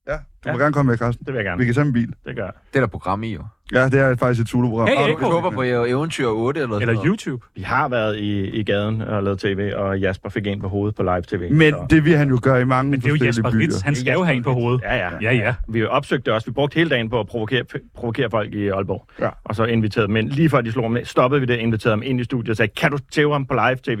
du må Ja. gerne komme med, Carsten. Det vil jeg gerne. Vi kan tage en bil. Det gør jeg. Det er der program i, jo. Ja, det er faktisk et Zulu-program. Hey, du håber på Eventyr 8 eller Eller sådan noget. YouTube. Vi har været i, i gaden og lavet tv, og Jasper fik en på hovedet på live-tv. Men så- det vil han jo gøre i mange Men det er jo Jesper byer. Ritz. Han skal jo have en på hovedet. Ja, ja. Ja, ja. Vi opsøgte det også. Vi brugte hele dagen på at provokere, provokere folk i Aalborg. Ja. Og så inviterede dem ind. Lige før de slog ham stoppede vi det, inviterede dem ind i studiet og sagde, kan du tæve ham på live-tv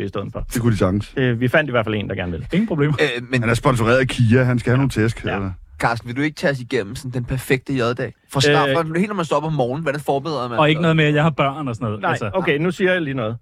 i stedet for? Det kunne de sagtens. Øh, vi fandt i hvert fald en, der gerne ville. Ingen problem. Øh, men Han er sponsoreret af Kia. Han skal have nogle tæsk. Ja. eller? Carsten, vil du ikke tage os igennem sådan den perfekte J-dag? For start, Øh. for helt når man står op om morgenen, hvordan forbereder man? Og ikke noget med, at jeg har børn og sådan noget. Nej, altså. okay, nu siger jeg lige noget.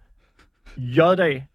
J-dag,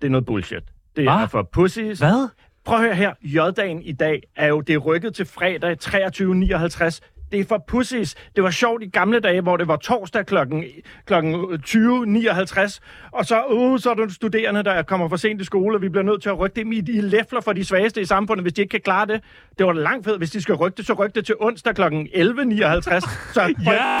det er noget bullshit. Det Hva? er for pussies. Hvad? Prøv at høre her. J-dagen i dag er jo, det er rykket til fredag 23.59. Det er for pussies. Det var sjovt i gamle dage, hvor det var torsdag klokken, klokken 20.59. Og så, uh, så er der studerende, der kommer for sent i skole, og vi bliver nødt til at rykke dem i de læfler for de svageste i samfundet, hvis de ikke kan klare det. Det var langt fedt. Hvis de skal rykke det, så rykke det til onsdag klokken 11.59. Så Ja.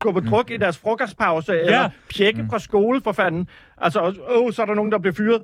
gå på druk i deres frokostpause, eller pjekke fra skole for fanden. Altså, åh, så er der nogen, der bliver fyret.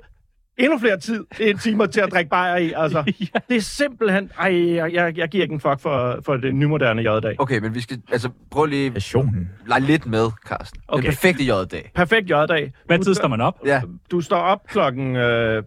Endnu flere tid, en timer til at drikke bajer i. Altså, det er simpelthen... Ej, jeg, jeg, jeg giver ikke en fuck for, for det nymoderne J-dag. Okay, men vi skal altså prøve lige Passionen. lege lidt med, Carsten. Den Okay. perfekte J-dag. Perfekt J-dag. Hvad tid står- man op? Ja. Du står op klokken... Øh,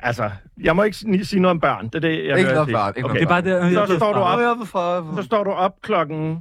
altså, jeg må ikke sige noget om børn. Det er det, jeg Ikke noget om børn, ikke Okay. Det er bare det, jeg Så ved står du op. Så står du op klokken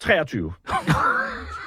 23.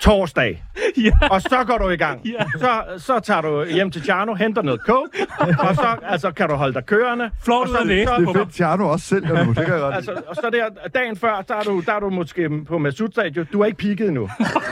Torsdag. Ja. Og så går du i gang. Ja. Så, så tager du hjem til Tjerno, henter noget coke, og så altså, kan du holde dig kørende. Så, ud at læse så, Det er fedt, Tjerno også selv nu. Det kan jeg godt. Altså, og så der, dagen før, der er du, der er du måske på Masud Stadion. Du er ikke peaked nu.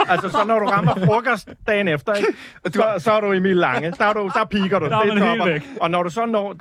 altså, så når du rammer frokost dagen efter, ikke? Så, så er du Emil Lange. Der, er du, der piker du. Der er Det topper. væk. Og når du så når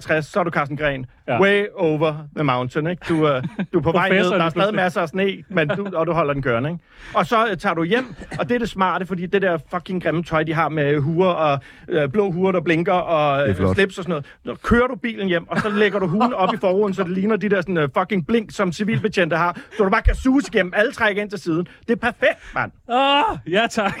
23.59, så er du Carsten Gren. Ja. Way over the mountain, ikke? Du, uh, du er på vej ned, der er stadig masser af sne, men du, og du holder den kørende, ikke? Og så uh, tager du hjem, og det er det smarte, fordi det der fucking grimme tøj, de har med huer og uh, blå huer, der blinker, og flot. slips og sådan noget. Så kører du bilen hjem, og så lægger du hugen op i forruden, så det ligner de der sådan, uh, fucking blink, som civilbetjente har, så du bare kan suse igennem alle træk ind til siden. Det er perfekt, mand. Åh, ja tak.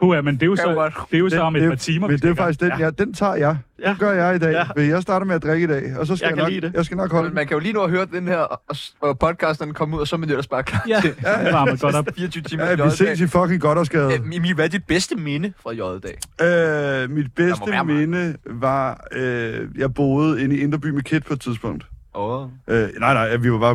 Puh, men det er jo så, det er jo så om et par timer. Men det er faktisk den, ja, den tager jeg. Ja. Den gør jeg i dag. Ja. Ja. Jeg starter med at drikke i dag, og så skal Jeg jeg, nok, lide det. jeg skal nok holde Men man kan jo lige nu have hørt den her, og, podcasten kommer ud, og så er man ellers bare klar Ja, til det varmer godt op. 24 timer Ja, vi ses i fucking godt og skade. Øh, Emil, hvad er dit bedste minde fra J-dag? Øh, mit bedste minde var, øh, jeg boede inde i Indreby med Kit på et tidspunkt. Åh, Øh, nej, nej, vi var bare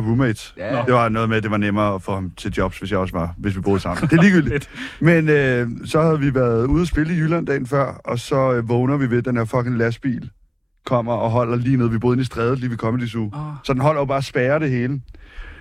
roommates. ja. Det var noget med, at det var nemmere at få ham til jobs, hvis jeg også var, hvis vi boede sammen. Det er ligegyldigt. Men øh, så havde vi været ude at spille i Jylland dagen før, og så øh, vågner vi ved, at den her fucking lastbil kommer og holder lige nede. Vi boede inde i strædet lige ved Comedy Zoo. Åh. Så den holder jo bare spærre det hele.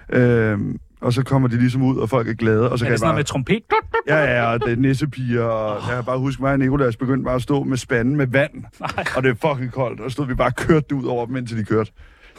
Øh, og så kommer de ligesom ud, og folk er glade. Og så Er kan det sådan bare... med trompet? Ja, ja, og det er nissepiger, og jeg kan bare huske mig og Nicolas begyndte bare at stå med spanden med vand, og det er fucking koldt, og så stod vi bare og kørte ud over dem, indtil de kørte.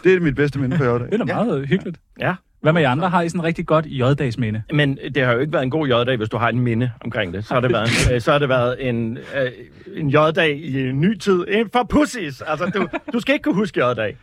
Det er mit bedste minde på J-dag. Det er da meget hyggeligt. Ja. Hvad med jer andre? Har I sådan en rigtig godt J-dagsminde? Men det har jo ikke været en god J-dag, hvis du har en minde omkring det. Så har det været en, øh, så har det været en, øh, en J-dag i en ny tid. En for pussies! Altså, du, du skal ikke kunne huske J-dag.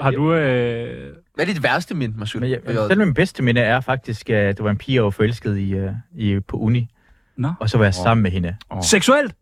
Har du... Øh... Hvad er dit værste mind, Masud? Men jeg, selv min bedste minde er faktisk, at det var en pige, jeg var forelsket i, i på uni. Nå. Og så var jeg sammen med hende. Seksuelt?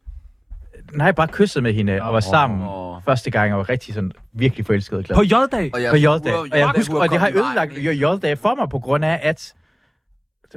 Nej, bare kysset med hende og var sammen Åh. første gang, og var rigtig sådan virkelig forelsket og glad. På J-dag? På J-dag. Og, jeg husker, og det har ødelagt J-dag for mig på grund af, at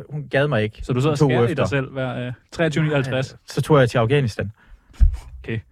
hun gad mig ikke. Så du to skærer i dig selv hver øh, 23.59? Så tog jeg til Afghanistan.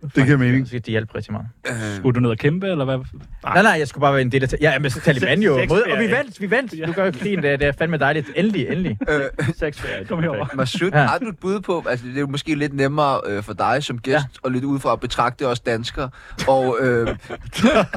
Okay. Det giver mening. Så det hjalp rigtig meget. Øh, Skulle du ned og kæmpe, eller hvad? Nej, nej, jeg skulle bare være en del af... Ja, men så Taliban jo. Sex- Mod, og vi vandt, vi vandt. Nu gør jeg krigen, det, er- det er fandme dejligt. Endelig, endelig. øh, Sexferie. Kom herover. Masud, Ja. har du et bud på, altså det er jo måske lidt nemmere øh, for dig som gæst ja. at lytte ud fra at betragte os danskere, og øh,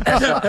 altså,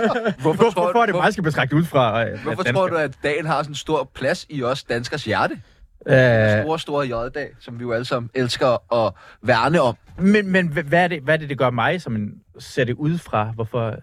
hvorfor, tror, Hvorfor er det mig, skal betragte ud fra? Øh, hvorfor tror du, at dagen har sådan en stor plads i os danskers hjerte? Øh, Store, store J-dag, som vi jo alle sammen elsker at værne om. men men hva- hvad er, det, hvad er det, det gør mig, som en ser det udefra? Hvorfor?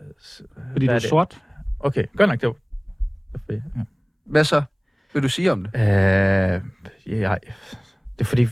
Fordi du er det? sort? Okay, godt nok, det var... Ja. Hvad så? Vil du sige om det? Øh, ja, det er fordi...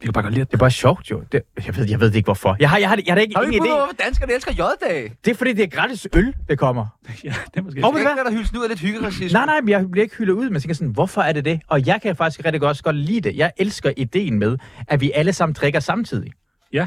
Vi kan bare godt lide Det er bare sjovt, jo. Det, jeg, ved, jeg ved det ikke, hvorfor. Jeg har, jeg har, jeg har da ikke Har ingen idé. hvorfor danskerne elsker J-dag? Det er fordi, det er gratis øl, det kommer. Ja, det er måske... Og Og ved ikke du hvad? lade dig hylde ud af lidt hyggeracisme. Nej, nej, men jeg bliver ikke hyldet ud, men tænker sådan, hvorfor er det det? Og jeg kan faktisk rigtig godt, godt lide det. Jeg elsker ideen med, at vi alle sammen drikker samtidig. Ja.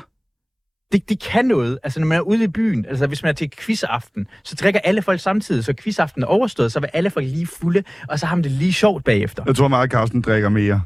Det, det kan noget. Altså, når man er ude i byen, altså hvis man er til quizaften, så drikker alle folk samtidig, så quizaften er overstået, så vil alle folk lige fulde, og så har man det lige sjovt bagefter. Jeg tror meget, at Carsten drikker mere.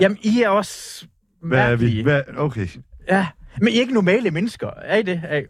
Jamen, I er også Hvad er vi? mærkelige. Hvad? Okay. Ja, men I er ikke normale mennesker, er I det? Er,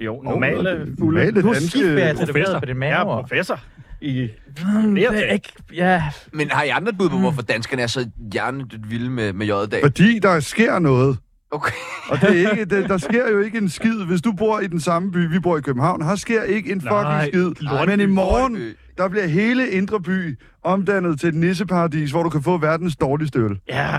Jo, normale fulde. Normale du er danske... skiferie professor. på det Jeg er mave. professor i Mm, flere det er ikke, ja, Men har I andre et bud på, hvorfor danskerne er så hjernedødt vilde med, med J-dag? Fordi der sker noget. Okay. Og det er ikke, det, der sker jo ikke en skid. Hvis du bor i den samme by, vi bor i København, her sker ikke en fucking Nej, skid. lorteby. Men i morgen, Lorteby. der bliver hele Indre By omdannet til et nisseparadis, hvor du kan få verdens dårligste øl. Ja,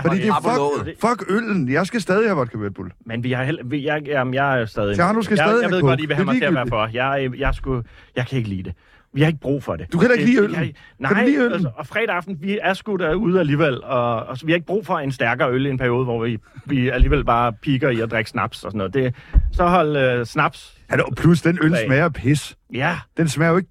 Fordi det er fuck, fuck øllen. Jeg skal stadig have vodka Red Bull. Men vi har heller, vi, jeg, jamen, jeg er stadig... Tjerno skal jeg, stadig jeg have ved godt, I vil have mig til at være for. Jeg, er- jeg, skulle, jeg kan ikke lide det. Vi har ikke brug for det. Du kan da ikke lide jeg- Nej, Kan du lide øllen? altså, og fredag aften, vi er sgu derude alligevel, og, og så vi har ikke brug for en stærkere øl i en periode, hvor vi, vi alligevel bare piker i at drikke snaps og sådan noget. Det, så hold øh, snaps. Ja, plus, den øl smager pis. Ja, Den smager jo ikke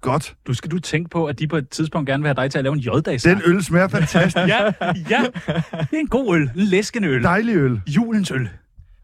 godt. Du skal du tænke på, at de på et tidspunkt gerne vil have dig til at lave en J-dag. Den øl smager fantastisk. Ja, ja. Det er en god øl. En læskende øl. Dejlig øl. Julens øl.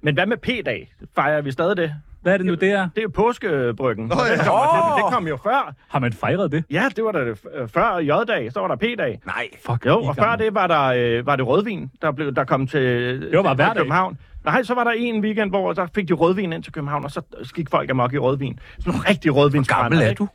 men hvad med P-dag? Fejrer vi stadig det? Hvad er det nu, det er? Det er påskebryggen. Nå, ja. det, kommer, det, det kom jo før. Har man fejret det? Ja, det var da det f- før J-dag, så var der P-dag. Nej. Fuck. Jo, og før det var der, øh, var det rødvin, der, blev, der kom til, det var bare hver. København. Nej, så var der en weekend, hvor der fik de rødvin ind til København, og så gik folk amok i rødvin. Sådan nogle rigtig rødvinsbrænder. Gammel er du?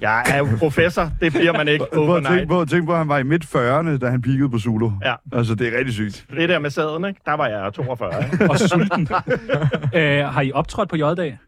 Jeg er jo professor, det bliver man ikke Prøv at overnight. på, tænk på, at han var i midt 40'erne, da han peakede på Zulu. Ja. Altså, det er rigtig sygt. Det der med sæden, ikke? der var jeg 42. Ikke? Og sulten. øh, har I optrådt på J-dag?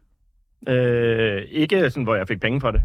øh, ikke sådan, hvor jeg fik penge for det.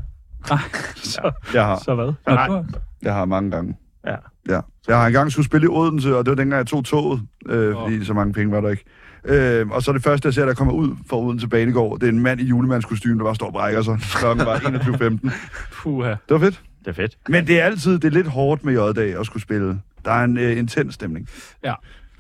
så, Jeg har, så hvad? nej. Nå, du- jeg har mange gange. Ja. Ja. Jeg har engang skulle spille i Odense, og det var dengang, jeg tog toget, øh, fordi så mange penge var der ikke. Øh, og så det første, jeg ser, der kommer ud fra Odense Banegård, det er en mand i julemandskostyme, der bare står og brækker sig. Klokken var 21.15. Puha. Det var fedt. Det er fedt. Men det er altid det er lidt hårdt med J-dag at skulle spille. Der er en øh, intens stemning.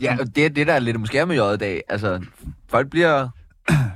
Ja, og det er det, der er lidt måske er med J-dag. Altså, folk bliver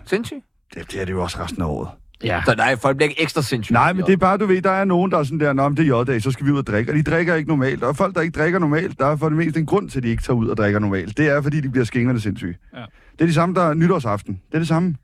sindssyge. Det, det er det jo også resten af året. Ja. Så nej, folk bliver ikke ekstra sindssyge. Nej, men det er bare, du ved, der er nogen, der er sådan der, Nå, det er J-dag, så skal vi ud og drikke. Og de drikker ikke normalt. Og folk, der ikke drikker normalt, der er for det meste en grund til, at de ikke tager ud og drikker normalt. Det er, fordi de bliver skængerne sindssyge. Ja. Det er de samme, der er nytårsaften. Det er det samme.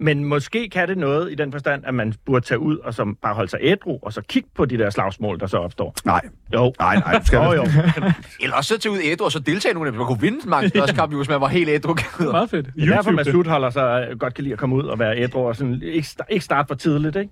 Men måske kan det noget i den forstand, at man burde tage ud og så bare holde sig ædru, og så kigge på de der slagsmål, der så opstår. Nej, Jo. nej, nej. Det skal Jo, oh, jo. Eller også så tage ud ædru, og så deltage i nogle af dem. Man kunne vinde mange største hvis man var helt ædru. Meget fedt. Det er derfor, det. Masud holder sig øh, godt kan lide at komme ud og være ædru, og sådan, ikke, ikke starte for tidligt, ikke?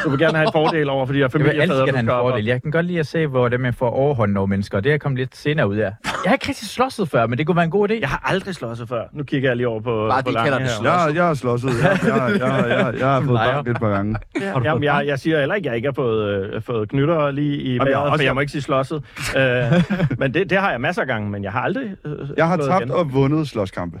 Du vil gerne have en fordel over for de her Jeg vil altid familiefædre, gerne du have en fordel. Jeg kan godt lide at se, hvordan man får overhånden over mennesker. Det er jeg kommet lidt senere ud af. Jeg har ikke rigtig slåsset før, men det kunne være en god idé. Jeg har aldrig slået før. Nu kigger jeg lige over på, Bare på de kalder det her. slå. Jeg, jeg har slåsset. Jeg, jeg, jeg, jeg, jeg har fået bank et par gange. Ja, jamen, jeg, jeg siger heller ikke, at jeg ikke har fået, øh, fået knytter lige i jeg har vejret, også- for jeg må ikke sige slåsset. øh, men det, det har jeg masser af gange, men jeg har aldrig øh, Jeg har tabt igen. og vundet slåskampe.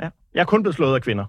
Ja. Jeg er kun blevet slået af kvinder.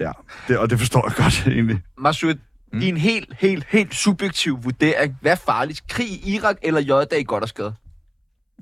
Ja, det, og det forstår jeg godt egentlig. Masud, Mm. I en helt, helt, helt subjektiv vurdering. Hvad er farligst? Krig i Irak eller J-dag godt og skade?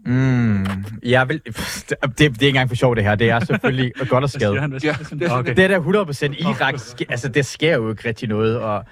Mm, jeg vil... Det, det er ikke engang for sjov, det her. Det er selvfølgelig godt og skade. Han, Ja, det er okay. Det er der 100% Irak. Altså, det sker jo ikke rigtig noget, og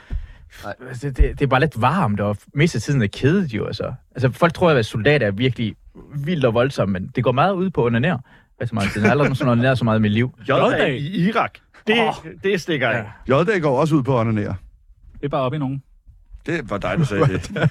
altså, det, det, det, er bare lidt varmt, og mest af tiden er kedet jo, altså. Altså, folk tror, at soldater er virkelig vildt og voldsomme, men det går meget ud på under nær. Tid. Jeg har aldrig sådan noget så meget i mit liv. J-dag i Irak. Det, Åh. det stikker af. J-dag går også ud på at onanere. Det er bare op i nogen. Det var dig, der sagde det.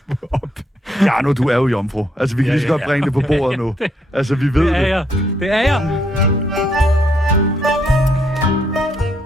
Ja, nu du er jo jomfru. Altså, vi kan lige så godt bringe det på bordet nu. Altså, vi ved Det er det. jeg. Det er jeg.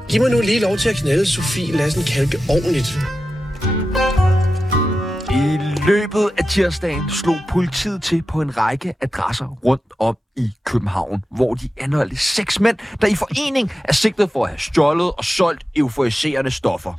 Giv mig nu lige lov til at knalde Sofie Lassen Kalke ordentligt. I løbet af tirsdagen slog politiet til på en række adresser rundt om i København, hvor de anholdte seks mænd, der i forening er sigtet for at have stjålet og solgt euforiserende stoffer.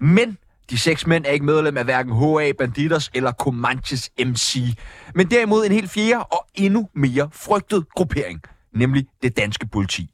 Men de seks mænd er ikke medlem af hverken HA Banditers eller Comanches MC, men derimod en helt fjerde og endnu mere frygtet gruppering, nemlig det danske politi.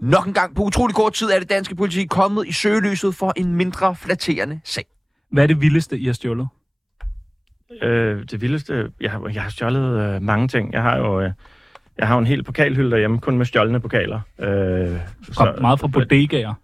Nok en gang på utrolig kort tid er det danske politi kommet i søgelyset for en mindre flatterende sag. Hvad er det vildeste, I har stjålet? Øh, det vildeste, jeg, har- jeg har stjålet øh, mange ting. Jeg har jo øh, jeg har jo en hel pokalhylde derhjemme, kun med stjålne pokaler. Øh, Kom meget fra bodegaer.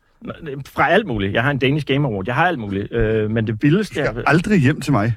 Fra alt muligt. Jeg har en Danish Game Award. Jeg har alt muligt. Øh, men det vildeste... Du skal aldrig hjem til mig.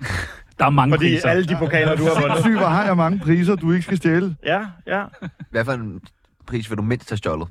Der er mange Fordi priser. alle de pokaler, du har vundet. Syg, hvor har jeg mange priser, du ikke skal stjæle. Ja, ja. Hvad for en pris vil du mindst have stjålet?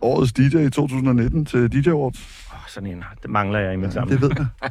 Årets DJ i 2019 til DJ Awards. Oh, sådan en, det mangler jeg i min sammen. Det ved jeg.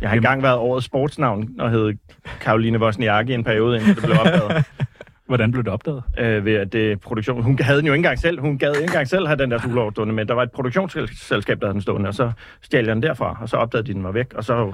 Jeg har engang været årets sportsnavn og hed Karoline Wozniacki i en periode, inden det blev opdaget. Hvordan blev det opdaget? øh, ved at det produktion... Hun havde den jo ikke engang selv. Hun gad ikke engang selv have den der Zulu stående, men der var et produktionsselskab, der havde den stående, og så stjal jeg den derfra, og så opdagede de, den var væk, og så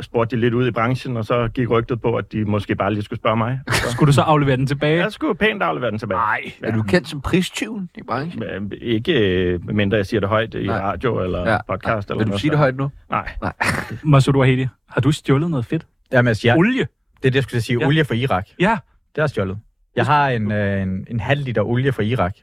spurgte de lidt ud i branchen, og så gik rygtet på, at de måske bare lige skulle spørge mig. Så Skulle du så aflevere den tilbage? jeg skulle pænt aflevere den tilbage. Nej. Er du kendt som pristyven i branchen? Men Ikke øh, medmindre jeg siger det højt i Nej. radio eller Ja. podcast. Eller Vil du noget sige det højt nu? Nej. Masud Wahedi, har du stjålet noget fedt? Jamen, altså, jeg, Olie? det er det, jeg skulle sige. Ja. Olie fra Irak. Ja. Det er stjålet. Jeg har en, øh, en, en halv liter olie fra Irak,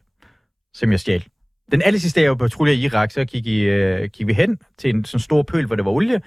som jeg stjal. Den aller sidste dag, jeg var på patrulje i Irak, så gik, I, øh, gik vi hen til en sådan stor pøl, hvor det var olie.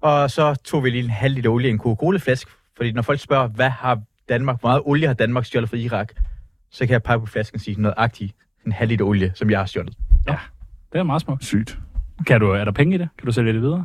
Og så tog vi lige en halv liter olie i en Coca-Cola-flaske. Fordi når folk spørger, hvad har Danmark, hvor meget olie har Danmark stjålet fra Irak, så kan jeg pege på flasken og sige noget agtigt. En halv liter olie, som jeg har stjålet. Det er meget smukt. Sygt. Kan du, er der penge i det? Kan du sælge det videre?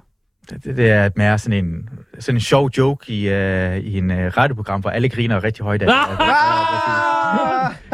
Det, det, det er mere sådan en, sådan en sjov joke i, uh, i en uh, radioprogram, hvor alle griner rigtig højt af.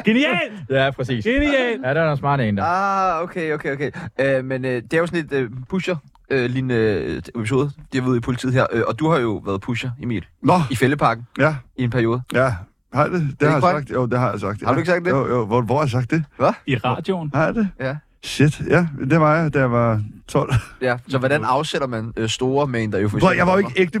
Genialt! Ja, præcis. Genialt! Ja, der er noget smart en der. Ah, okay, okay, okay. Øh, men øh, det er jo sådan et øh, pusher øh, lignende øh, episode, det er ude i politiet her. Øh, og du har jo været pusher, Emil, Nå, i Fælleparken ja, i en periode. ja. Har jeg det? Det ikke har jeg sagt. Jo, det har jeg sagt. Har du ikke sagt det? Jo, jo. Hvor, hvor har jeg sagt det? I radioen? Har jeg det? Ja. Shit, ja. Det var jeg, da jeg var 12. Ja, så hvordan afsætter man øh, store mængder euforiserende jeg var jo stoffer? ikke ægte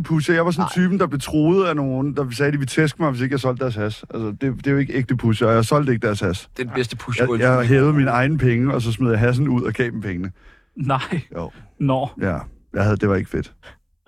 pusher. Jeg var sådan typen, der blev troet af nogen, der sagde, at de ville tæske mig, hvis ikke jeg solgte deres has. Altså, det, det er jo ikke ægte pusher, og jeg solgte ikke deres has. Det er den bedste pusher. Jeg, jeg hævede mine egne penge, og så smed jeg hassen ud og gav dem pengene. Nej. Jo. Nå. Ja, jeg havde, det var ikke fedt.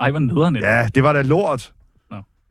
Ej, hvor nederen det. Ja, det var da lort.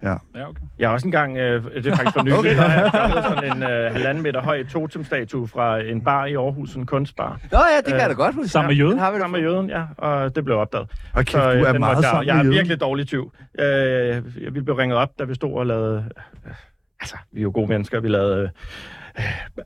Ja okay. Jeg har også engang, øh, det er faktisk for nylig, okay. der har sådan en øh, halvanden meter høj totemstatue fra en bar i Aarhus, en kunstbar. Nå ja, det kan jeg da godt huske. Sammen med jøden? Vi sammen med jøden, ja, og det blev opdaget. Og kæft, Så, du øh, er meget sammen jeg er virkelig dårlig tyv. Øh, vi blev ringet op, da vi stod og lavede... Øh, altså, vi er jo gode mennesker. Vi lavede øh,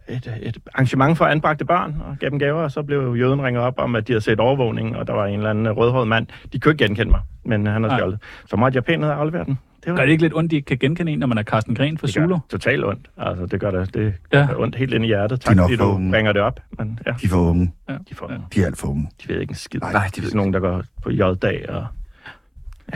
et, et arrangement for anbragte børn og gav dem gaver, og så blev jøden ringet op om, at de havde set overvågning, og der var en eller anden rødhåret mand. De kunne ikke genkende mig, men han havde stjålet. Så måtte jeg pænt ned og aflevere den. Det var Gør det ikke lidt ondt, de ikke kan genkende en, når man er Carsten Gren for det gør Zulu? totalt ondt. Altså, det gør det, det Ja. gør ondt helt ind i hjertet. Er Tak, fordi for du unge. bringer det op. Men ja, De er for unge. de, får, Ja. De er alt for unge. de ved ikke en skid. Nej, de ved det er sådan nogen, der går på J-dag. Og...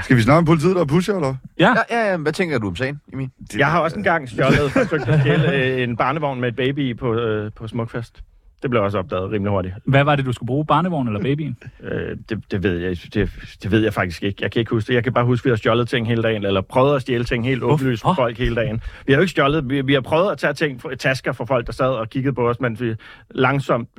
Skal vi snakke om politiet, der er pusher, eller? Ja. Ja, ja, ja, hvad tænker du om sagen, Emil? Jeg har også engang stjålet, forsøgt at stjæle øh, en barnevogn med et baby på, øh, på Smukfest. Det blev også opdaget rimelig hurtigt. Hvad var det, du skulle bruge? Barnevogn eller babyen? Øh, det, det, ved jeg, det, det ved jeg faktisk ikke. Jeg kan ikke huske det. Jeg kan bare huske, at vi har stjålet ting hele dagen, eller prøvet at stjæle ting helt åbenlyst for Hvorfor? folk hele dagen. Vi har jo ikke stjålet. Vi, vi har prøvet at tage ting, tasker fra folk, der sad og kiggede på os, mens vi langsomt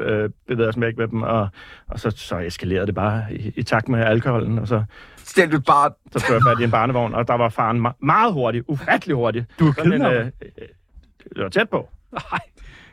øh, bevægede os væk med dem, og, og så, så eskalerede det bare i, i takt med alkoholen, og så, Stil du bare... så blev jeg fat i en barnevogn, og der var faren meget hurtig, ufattelig hurtig. Du er kidnappet? øh, øh, det var tæt på. Nej.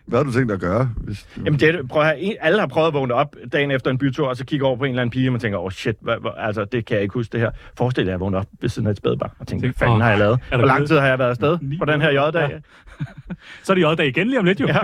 Hvad har du tænkt dig at gøre? Hvis du... Jamen, det, prøv at en- alle har prøvet at vågne op dagen efter en bytur, og så kigge over på en eller anden pige, og man tænker, åh oh, shit, hvad, hvad, altså, det kan jeg ikke huske det her. Forestil dig, at jeg vågner op ved siden af et spædbarn, og tænker, hvad fanden har jeg lavet? Hvor lang tid har jeg været afsted på den her måneder? J-dag? Så er det J-dag igen lige om lidt, jo. Ja.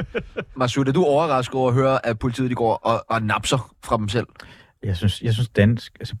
Masud, er du overrasket over at høre, at politiet de går og, og napser fra dem selv? Jeg synes, jeg synes dansk... Altså,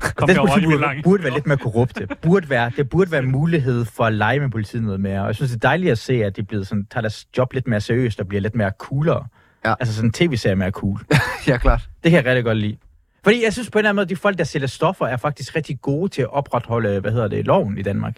Kom dansk herover, politi Emil burde, være lidt mere korrupte. Burde være, det burde være mulighed for at lege med politiet noget mere. Og jeg synes, det er dejligt at se, at de er blevet sådan, tager deres job lidt mere seriøst og bliver lidt mere coolere. Ja. Altså sådan en tv-serie mere cool. ja, klart. Det kan jeg rigtig godt lide. Fordi jeg synes på en eller anden måde, at de folk, der sælger stoffer, er faktisk rigtig gode til at opretholde, hvad hedder det, loven i Danmark.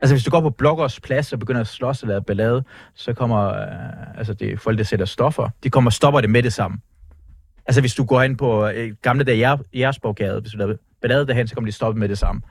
Altså hvis du går på Bloggers Plads og begynder at slås eller lave ballade, så kommer øh, altså det folk, der sælger stoffer, de kommer og stopper det med det samme. Altså hvis du går ind på øh, gamle i Jægersborggade, hvis du laver ballade derhen, så kommer de stoppet med det samme.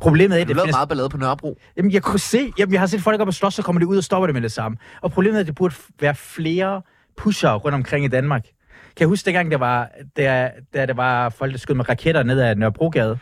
Problemet er, at det lavede findes- meget ballade på Nørrebro. Jamen, jeg kunne se, jamen, jeg har set folk op og slås, så kommer de ud og stopper det med det samme. Og problemet er, at det burde være flere pusher rundt omkring i Danmark. Kan jeg huske dengang, der var, der, der, der var folk, der skød med raketter ned ad Nørrebrogade?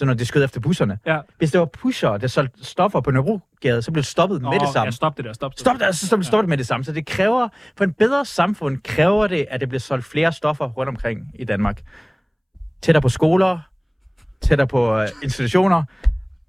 Så når de skød efter busserne. Ja. Hvis det var pusher, der solgte stoffer på Nørrebrogade, så blev det stoppet med det samme. Ja, stop det der, stop. Stop det, så stop det med det samme. Så det kræver, for en bedre samfund kræver det, at det bliver solgt flere stoffer rundt omkring i Danmark. Tættere på skoler, tættere på uh, institutioner,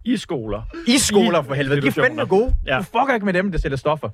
I skoler. i skoler for helvede. De er fandme gode. Ja. Ja. Du fucker ikke med dem, der sælger stoffer.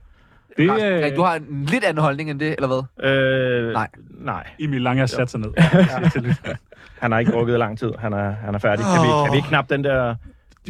Det Carsten, er... Greg, du har en lidt anden holdning end det, eller hvad? Øh, Nej. Nej. Emil Lange har sat sig ned. Ja. Han har ikke drukket i lang tid. Han er, han er færdig. Kan vi, kan vi ikke knappe den der...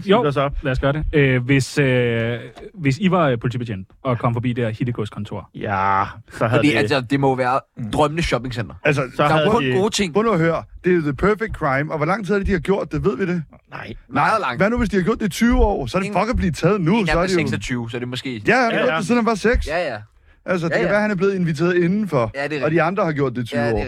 Jo, op? lad os gøre det. Øh, hvis, øh, hvis I var øh, politibetjent og kom forbi det her Hittegods-kontor, Ja, så havde Fordi det... altså, det må være drømmende shoppingcenter. Altså, Så Der er havde jo kun de... gode ting. prøv nu at høre. Det er the perfect crime. Og hvor lang tid er det, de har gjort det? Ved vi det? Nej. Meget langt. Hvad nu, hvis de har gjort det i 20 år? Så er det Ingen- fuck at blive taget nu. En Så er det dem er jo... 26, så det er måske... Ja, han har Ja, ja. det, siden han var 6. Ja, ja. Altså, det Ja, kan ja. være, han er blevet inviteret indenfor. Ja, det er og de andre har gjort det i 20 Ja, det er år.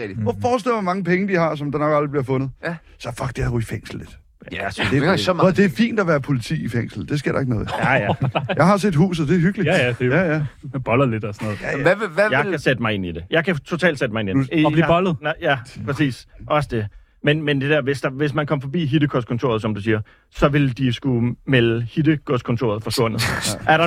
rigtigt. Hvor forestiller hvor mange penge de har, som der nok aldrig bliver fundet? Ja. Så fuck det at ryge i fængsel lidt. Ja, så Det det er ikke så meget. det er fint at være politi i fængsel. Det sker der ikke noget. Ja, ja. Jeg har set huset, det er hyggeligt. Ja, ja, det er jo- ja, ja. med boller lidt og sådan noget. ja, ja. Hvad, vil- hvad, Jeg vil- kan sætte mig ind i det. Jeg kan totalt sætte mig ind i det. Og blive bollet? Nej, ja, præcis. Også det. Men, men det der, hvis, der, hvis man kom forbi Hittegodskontoret, som du siger, så ville de skulle melde Hittegodskontoret forsvundet. er der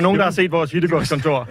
nogen, der har set vores Hittegodskontor?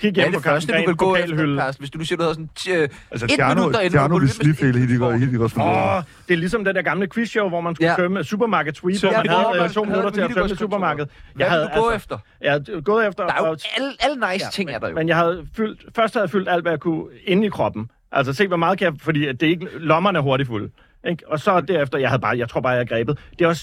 Kig er hjem på det første, du vil gå efter. Carsten? Hvis du nu siger, du havde sådan tj- Altså, et Tjerno, minut derinde, Tjerno vil sniffe hele. Hittigård. Åh, det er ligesom det der gamle quizshow, hvor man skulle Ja. ja. købe supermarket sweep, Så hvor man ja, havde øh, to havde minutter til at tømme Hittegodskontoret. supermarkedet. Hvad vil du gå altså, efter? Jeg er gået efter... Der er jo alle, alle nice ting, er der jo. Men jeg havde fyldt, først havde jeg fyldt alt, hvad jeg kunne inde i kroppen. Altså se, hvor meget kan jeg, fordi at det er ikke, lommerne er hurtigt fulde. Ikke? Og så derefter, jeg havde bare, jeg tror bare, jeg har grebet. Det er også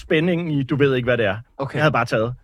spændingen i, du ved ikke, hvad det er. Okay. Jeg havde bare taget.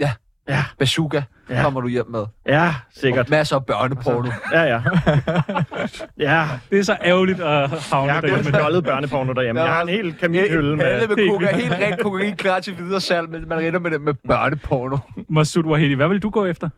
Ja. Ja. Bazooka Ja. kommer du hjem med. Ja, sikkert. Og masser af børneporno. Ja, ja. ja, Det er så ærgerligt at havne jeg har gået med derhjemme. dollet børneporno derhjemme. Jeg har en hel kaminhylde med... Alle med kokain, helt rent kokain klar til videre salg, men man rinder med det med børneporno. Masud Wahedi, hvad vil du gå efter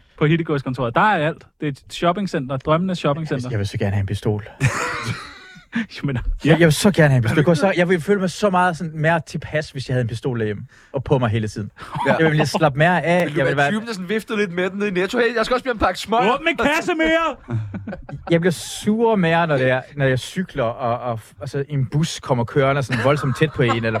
på Hittegods-kontoret? Der er alt. Det er et shoppingcenter, drømmenes shoppingcenter. Jeg vil så gerne have en pistol. Men, Ja. Jeg vil så gerne have en pistol. Jeg, så, jeg ville føle mig så meget sådan, mere tilpas, hvis jeg havde en pistol derhjemme. Og på mig hele tiden. Ja. Jeg ville slappe mere af. Vil du Jeg, være vil være, typen, der sådan viftede lidt med den i Netto? Hey, jeg skal også blive en pakke smøg. Åbn en kasse mere! jeg bliver sur mere, når, det er, når jeg cykler, og, og altså, en bus kommer kørende sådan voldsomt tæt på en, eller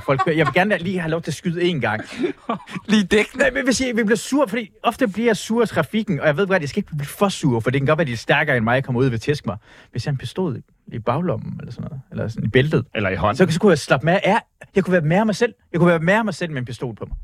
folk kører. Jeg vil gerne lige have lov til at skyde en gang. Lige dækkende. Nej, men hvis jeg, jeg bliver sur, fordi ofte bliver jeg sur af trafikken, og jeg ved godt, at jeg skal ikke blive for sur, for det kan godt være, at de er stærkere end mig, og kommer ud og vil tæske mig. Hvis jeg har en pistol i baglommen, eller sådan noget, eller sådan i bæltet, Eller i hånden. så, så kunne jeg slappe mere af. Jeg kunne være mere mig selv. Jeg kunne være mere mig selv med en pistol på mig.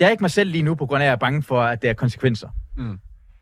Jeg er ikke mig selv lige nu, på grund af, at jeg er bange for, at det er konsekvenser.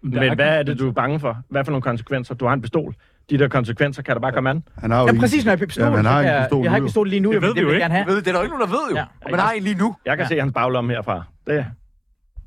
Men hvad er det, du er bange for? Hvad for nogle konsekvenser? Du har en pistol. De der konsekvenser kan der bare komme an. Han har jo Ja, præcis, når jeg er pistol. Jamen, han har jeg, pistol jeg har nu, ikke pistol lige nu, Det ved vi det jo jeg ikke. gerne have. Ved, det er der jo ikke nogen, der ved jo. Ja. Man har en lige nu. Jeg kan se hans baglomme herfra. Det,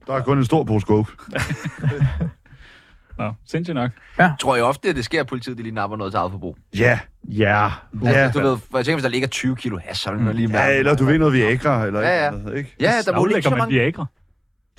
Der er kun en stor pose coke. Nå, sindssygt nok. Tror jeg ofte, at det sker, at politiet de lige napper noget til eget forbrug. Ja. ja. Altså, Ja. du ved, for jeg tænker, hvis der ligger 20 kilo hash, så er det noget lige Ja, med. eller du ved noget Viagra, eller Ja, ja. noget, ikke? Ja, der må ikke så man mange... Viagra?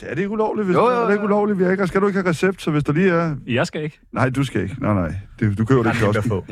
Det er det ikke ulovligt, hvis Jo, jo, jo, det er ikke ulovligt Viagra. Skal du ikke have recept, så hvis der lige er... Jeg skal ikke. Nej, du skal ikke. Nej, nej. Det, du køber det ikke også. få.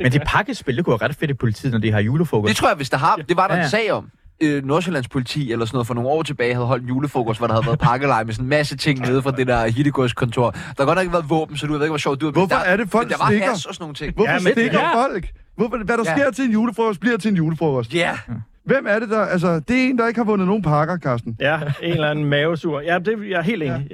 Men det pakkespil, det kunne være ret fedt i politiet, når de har julefrokost. Det tror jeg, hvis der har... Det var der Ja, en ja. sag om. Øh, Nordsjællands politi eller sådan noget for nogle år tilbage havde holdt en julefrokost, hvor der havde været pakkelej med sådan en masse ting nede fra det der Hittegods-kontor. Der har godt nok ikke været våben, så du ved ikke, hvor sjovt du Hvorfor der, er det, folk der var stikker? og sådan nogle ting. Hvorfor Ja, ja, men- stikker ja. folk? Hvorfor, hvad der Ja. sker til en julefrokost, bliver til en julefrokost. Ja, Hvem er det der? Altså, det er en, der ikke har vundet nogen pakker, Carsten. Ja, en eller anden mavesur. Ja, det, jeg er helt enig.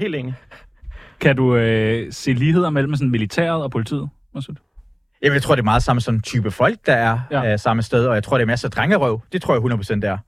Helt enig. Kan du øh, se ligheder mellem sådan militæret og politiet? Masud? Jamen, jeg tror, det er meget samme sådan type folk, der er Ja. ja. øh, samme sted, og jeg tror, det er masser af drengerøv. Det tror jeg 100% der.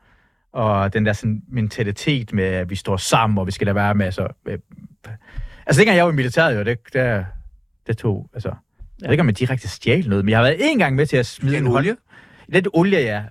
Og den der sådan mentalitet med, at vi står sammen, og vi skal lade være med, altså... Øh, altså, dengang jeg var i militæret, jo, det, det, det tog, altså... Jeg ved ikke, om jeg direkte stjal noget, men jeg har været en gang med til at smide En en olie? Hånd... Lidt olie, ja.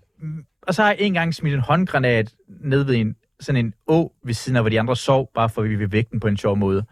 Og så har jeg en gang smidt en håndgranat ned ved en, sådan en å ved siden af, hvor de andre sov, bare for at vi vil vægte den på en sjov måde.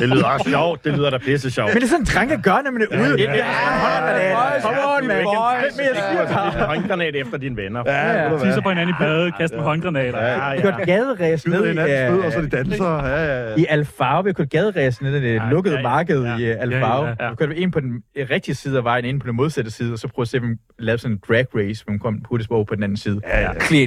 Det lyder også sjovt. Det lyder da pisse sjovt. Men det er sådan, drenge gør, når man er ude. ja, ja, ja. Come on, man. Boys, Men jeg siger en håndgranat efter dine venner. Ja, ja. Tisser på hinanden i badet, kaster med håndgranater. Ja, Vi ja. kørte gaderæs ned i, fødder, og så de danser. Ja, ja, ja. i Alfarve. Vi kørte gaderæs ned i det Ja, lukkede ja, ja. marked Ja. i Alfarve. Ja, ja, ja. Vi kørte en på den øh, rigtige side af vejen, en på den modsatte side, og så prøvede at se, om lavede sådan en drag race, hvor man kom hurtigst over på den anden side. Ja, ja. Klæder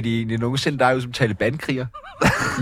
de egentlig nogensinde dig ud som Taliban-kriger?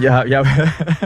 Jeg, jeg,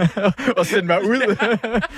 og sendte mig ud.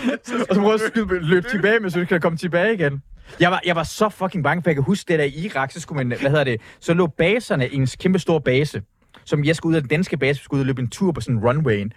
og så prøvede jeg at løbe tilbage, men så kan komme tilbage igen. Jeg var, jeg var så fucking bange, for jeg kan huske det der i Irak, så skulle man, hvad hedder det, så lå baserne i en kæmpe stor base, som jeg skulle ud af den danske base, vi skulle ud og løbe en tur på sådan en runway.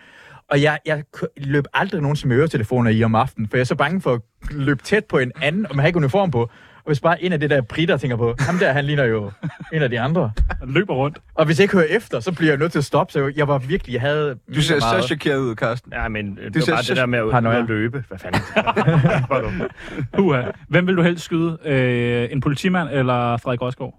Og jeg, jeg løb aldrig nogensinde med øretelefoner i om aftenen, for jeg er så bange for at løbe tæt på en anden, og man har ikke uniform på. Og hvis bare en af det der britter tænker på, ham der, han ligner jo en af de andre. Han løber rundt. Og hvis jeg ikke hører efter, så bliver jeg nødt til at stoppe. Så jeg var virkelig, jeg havde... Du ser mega så meget- chokeret ud, Carsten. Ja, men øh, det Det var ser bare så- det der med at, med at løbe. Hvad fanden? Puha. Hvem vil du helst skyde? Øh, en politimand eller Frederik Rosgaard?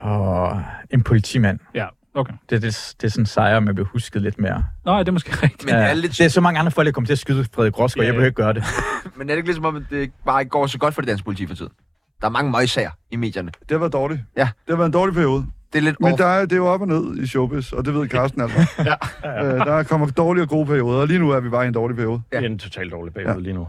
Og en politimand. Ja, okay. Det, det, det er sådan en sejr, man bliver husket lidt mere. Nå, det er måske rigtigt. Men det er lidt det er så mange andre folk, der kommer til at skyde Frederik Rosgaard. Ja, Jeg ja. behøver ikke gøre det. Men er det ikke ligesom om, at det bare ikke går så godt for det danske politi for tiden? Der er mange møgsager i medierne. Det har været dårligt. Ja. Det været en dårlig periode. Det er lidt Men off. der er, det er jo op og ned i showbiz, og det ved Carsten altså. ja. øh, der kommer dårlige og gode perioder, og lige nu er vi bare i en dårlig periode. Det er en totalt dårlig periode Ja. lige nu.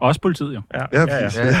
Også politiet, jo. Ja, Ja, ja, præcis. ja.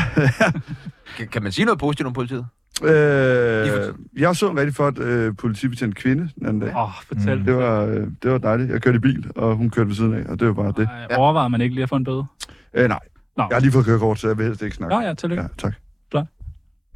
Kan, kan man sige noget positivt om politiet? Øh, jeg så en rigtig flot øh, politibetjent kvinde den anden dag. Åh, oh, fortæl. Mm. Det var, øh, det var dejligt. Jeg kørte i bil, og hun kørte ved siden af, og det var bare det. Ej, overvejede man ikke lige at få en bøde? Øh, nej, Nå. jeg har lige fået kørekort, så jeg vil helst ikke snakke. Nå ja, tillykke. Ja, tak.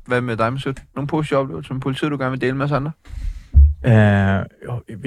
Hvad med dig, Masud? Nogle positive oplevelser med politiet, du gerne vil dele med os andre? Uh,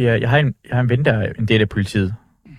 jeg, jeg, har en, jeg har en ven, der er en del af politiet.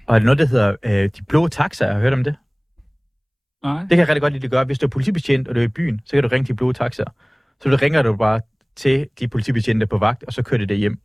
Og er det noget, der hedder uh, de blå taxaer? Har du hørt om det? Nej. Det kan jeg rigtig godt lide, det gør. Hvis du er politibetjent, og du er i byen, så kan du ringe de blå taxaer. Så du ringer du bare til de politibetjente på vagt, og så kører de det hjem.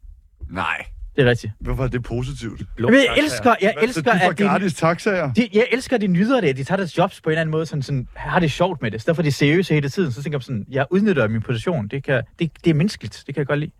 Nej. Det er rigtigt. Hvorfor er det positivt? Men jeg elsker, jeg Så elsker, de får at de, gratis taxaer? de, jeg elsker, at de nyder det. De tager deres jobs på en eller anden måde, sådan, sådan har det sjovt med det. Så derfor er de seriøse hele tiden. Så tænker jeg sådan, jeg udnytter min position. Det, kan, det, det er menneskeligt. Det kan jeg godt lide.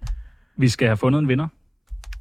Vi skal have fundet en vinder.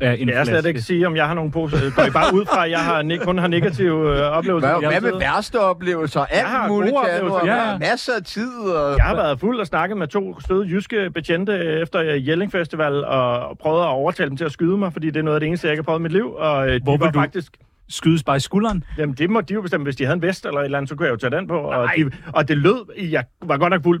Af en Kan jeg slet flaske. ikke sige, om jeg har nogle positive... Går I bare ud fra, at jeg har, ne- kun har negative øh, oplevelser? Hvad, Jeg hvad med værste oplevelser? Alt har muligt, gode kan oplevelser. og Ja, masser af tid. Og... Jeg har været fuld og snakket med to støde jyske betjente efter Jelling Festival, og prøvet at overtale dem til at skyde mig, fordi det er noget af det eneste, jeg ikke har prøvet i mit liv. Og øh, de Hvor vil var du- faktisk... Skydes bare i skulderen? Jamen, det må de jo bestemme. Hvis de havde en vest eller et eller andet, så kunne jeg jo tage den på. Og, de, og det lød, jeg var godt nok fuld,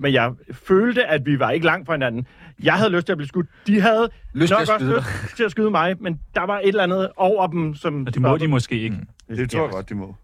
men jeg følte, at vi var ikke langt fra hinanden. Jeg havde lyst til at blive skudt. De havde Lyst til nok at også skyde lyst til at skyde mig, men der var et eller andet over dem, som... Og det må de måske ikke. Det tror jeg godt, de må.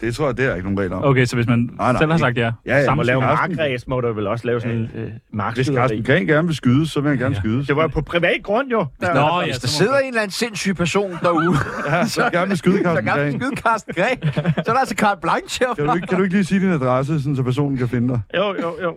Det tror jeg, det er der ikke nogen regler om. Okay, så hvis man Nej, nej, selv har sagt ja, Ja, ja, Må samme lave markræs, må du vel også lave sådan en øh, Hvis markskyderi. Carsten Gren gerne vil skydes, så vil han gerne Ja. skydes. Det var på privat grund, jo. Der, Nå, ja, Hvis der så må sidder en eller anden sindssyg person derude, Ja, så gerne vil skyde der Carsten gerne vil skyde Carsten Gren, så er der altså carte blanche Kan du, herfra. ikke, kan du ikke lige sige din adresse, sådan, så personen kan finde dig? Jo, jo, jo.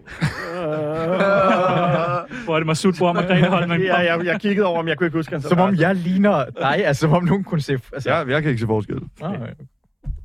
Hvor er det Masud Bor og Margrethe Holmen? ja, jeg, jeg kiggede over, om jeg kunne ikke huske hans Som om jeg ligner dig, altså som om nogen kunne se... Altså, Ja, jeg kan ikke se forskel.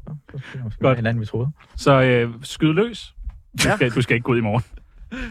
Nå, ja. Godt. Godt. En anden, vi troede. Så øh, skyd løs. Du skal, du skal ikke gå ud i morgen.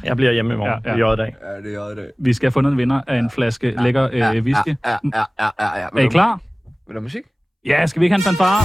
Jeg bliver hjemme i morgen. Ja, Ja, ja. ja. i dag. Ja, det er det. Vi skal have fundet en vinder af en flaske lækker øh, whisky. Ja, ja, ja, ja, ja, ja. Er I klar? Vil du musik? Ja, skal vi ikke have en fanfare?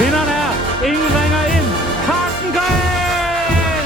Vinderen er, ingen ringer ind, Carsten Gren!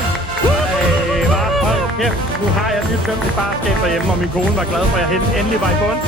Bare hold kæft. Nu har jeg lige tømt et barskab derhjemme, og min kone var glad for, at jeg endelig var i bund.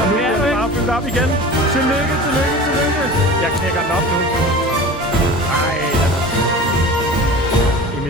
Og nu er det bare fyldt op igen. Tillykke, tillykke, tillykke. Jeg knækker den op nu.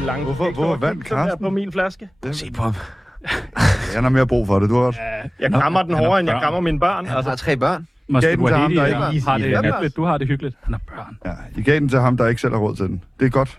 Er... Emil Lange. Hvorfor- hvorfor vandt Carsten? på min flaske. Se på ham. Han har mere brug for det, du har ret. Jeg krammer den hårdere, end jeg krammer mine børn. Han Altså, har tre børn. Måske du ham, det, der ikke- har det hyggeligt. Du har det hyggeligt. Han har børn. Ja, I gav den til ham, der ikke selv har råd til den. Det er godt.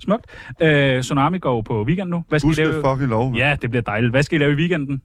Smukt. Øh, Tsunami går på weekend nu. Hvad skal Husk I det lave? fucking lov. Ja, det bliver dejligt. Hvad skal I lave i weekenden?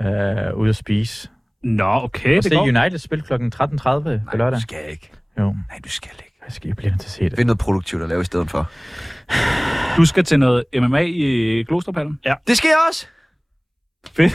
Uh, ude at spise. Nå, okay, Og det se går. United spil kl. 13.30 på Nej, lørdag. du skal ikke. Jo. Nej, du skal ikke. Jeg skal blive til at se det. Find noget produktivt at lave i stedet for. Du skal til noget MMA i Klosterpallen. Det skal jeg også! Fedt.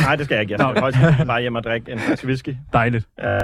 Nej, det skal jeg ikke. Jeg skal højst bare hjem og drikke en flaske whisky. Dejligt. Ja.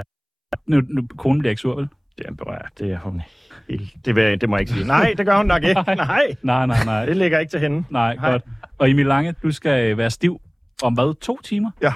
Nu, nu, konen bliver ikke sur, vel? Det er, berørt. det er hun helt... Det, vil, det må jeg ikke sige. Nej, det gør hun nok ikke. Nej, Nej, nej, nej. det ligger ikke til hende. Nej, Nej. godt. Og Emil Lange, du skal være stiv om hvad? To timer? Jeg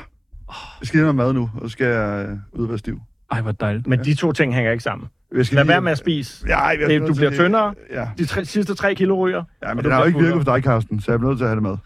skal hjem med mad nu, og så skal jeg øh, ud og være stiv. Ej, hvor dejligt. Men de to ting hænger ikke sammen. Jeg skal Lad lige- være med at spise. Ja, jeg, Det, du bliver tyndere. Ja, De tre, sidste tre kilo ryger. ja Og men den har jo ikke virket for dig, Carsten, så jeg bliver nødt til at have det med.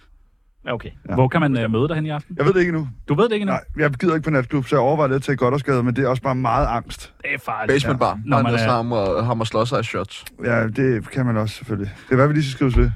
Ja, Okay. Ja. Hvor kan man uh, møde dig hen i aften? Jeg ved det ikke endnu. Du ved det ikke endnu? Nej, jeg gider ikke på natklub, så jeg overvejer lidt til at godt skade, men det er også bare meget angst. Det er farligt. Basement bar. Når Når man man er- er... ham, og, ham og slår sig i shots. Ja, det kan man også selvfølgelig. Det er hvad vi lige skal skrives ved.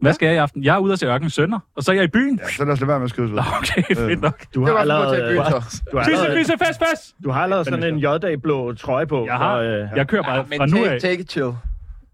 Hvad skal jeg i aften? Jeg er ude at se Ørken Sønder, og så er jeg i byen. Ja, så lad os lade være med at skrives ved. Nå, okay, fedt nok. Du har allerede, til du har Fisse, allerede, fisse, fest, fest! du har allerede sådan en J-dag blå trøje på. Jeg har. Øh, Jeg kører bare Men fra nu take, af. take it chill.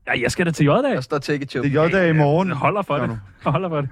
Ja, jeg skal da til J-dag. Der står take it chill. Det er J-dag i morgen. Jeg holder for det. Jeg holder for det.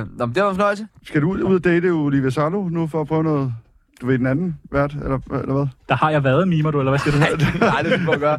Uh, nå, men det var en fornøjelse. Skal du ud, ud og date Olivia Salo nu for at prøve noget? Du ved, den anden vært, eller, eller hvad? Der har jeg været, mimer du, eller hvad skal du have? Nej, det vil jeg gøre.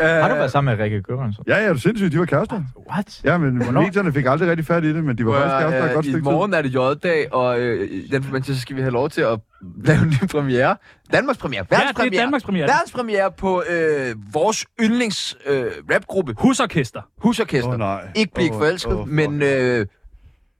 Uh, Har du været sammen med Rikke Gørensson? Ja, ja, det er sindssygt, de var kærester. What? Ja, men medierne fik aldrig rigtig fat i det, men de var faktisk kærester et godt I stykke morgen er det J-dag, og øh, i den forbindelse så skal vi have lov til at lave en ny premiere. Danmarks premiere. Ja, Verdens det er Danmarks premiere. Verdens premiere på øh, vores yndlings øh, rapgruppe, Husorkester. Husorkester. Åh, nej. Ikke blive ikke forelsket, åh, men øh,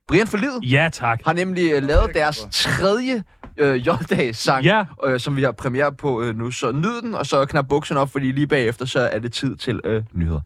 Brian for livet Ja, tak. har nemlig øh, lavet deres tredje øh, J-dag-sang, Ja. øh, som vi har premiere på øh, nu. Så nyd den, og så knap bukserne op, fordi lige bagefter, så er det tid til øh, nyheder.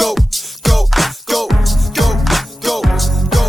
Go, go, go, go, go, go,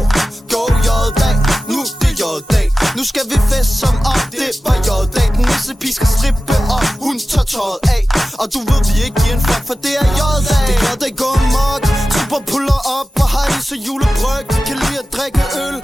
go, J-dag. Nu det er J-dag. Nu skal vi fest som om det var J-dag. Den nisse pige skal strippe, og hun tager tøjet af. Og du ved, vi ikke giver en fuck, for det er J-dag. Det er J-dag, gå amok. Super puller op og har i så julebryg. Vi kan lide at drikke øl.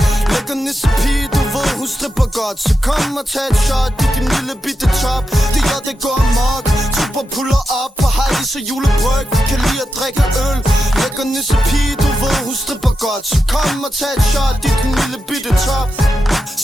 Lækker nisse pige, du ved, hun stripper godt. Så kom og tag et shot i din lille bitte top. Det er J-dag, amok. Super puller op og har i så julebryg. Vi kan lide at drikke øl. Lækker nisse pige, du ved, hun stripper godt. Så kom og tag et shot i din lille bitte top.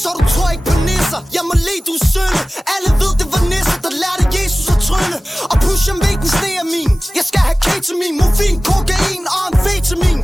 Så du tror ikke på nisser Jeg må le, du er Alle ved, det var nisser, der lærte Jesus at trylle Og push ham ved, den sne er min Jeg skal have ketamin, morfin, kokain og amfetamin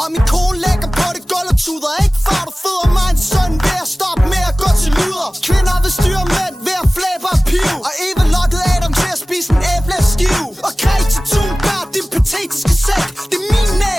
Og min kone lægger på det gulv og tuder. Ikke før du føder mig en søn Ved at stoppe med at gå til luder. Kvinder vil styre mænd ved at flæbe og piv Og Eva lokkede Adam til at spise en æbleskive. Og krig til tunbær, din patetiske sæk. Det er min næse,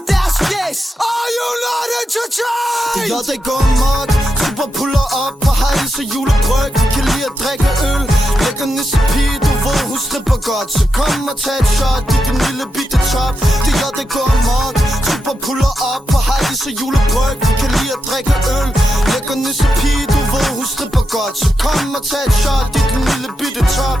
godt Så kom og tag et shot. I din lille bitte top. Det gør det går amok. Super puller op på har så julebryg Vi kan lide at drikke øl. Lækker nisse pige, du ved, hun stripper godt. Så kom og tag et shot. I din lille bitte top.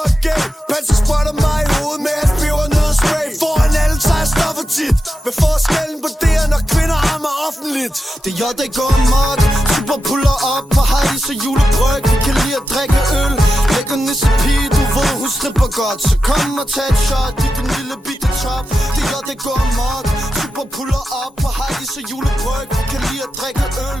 Offentligt Det jeg, der går amok Super puller op på har så julebryg Vi kan lide at drikke øl. Lækker nisse pige, du ved, hun stripper godt. Så kom og tag et shot i din lille bitte top. Det er jeg, der går amok Super puller op på har så julebryg Vi kan lide at drikke øl.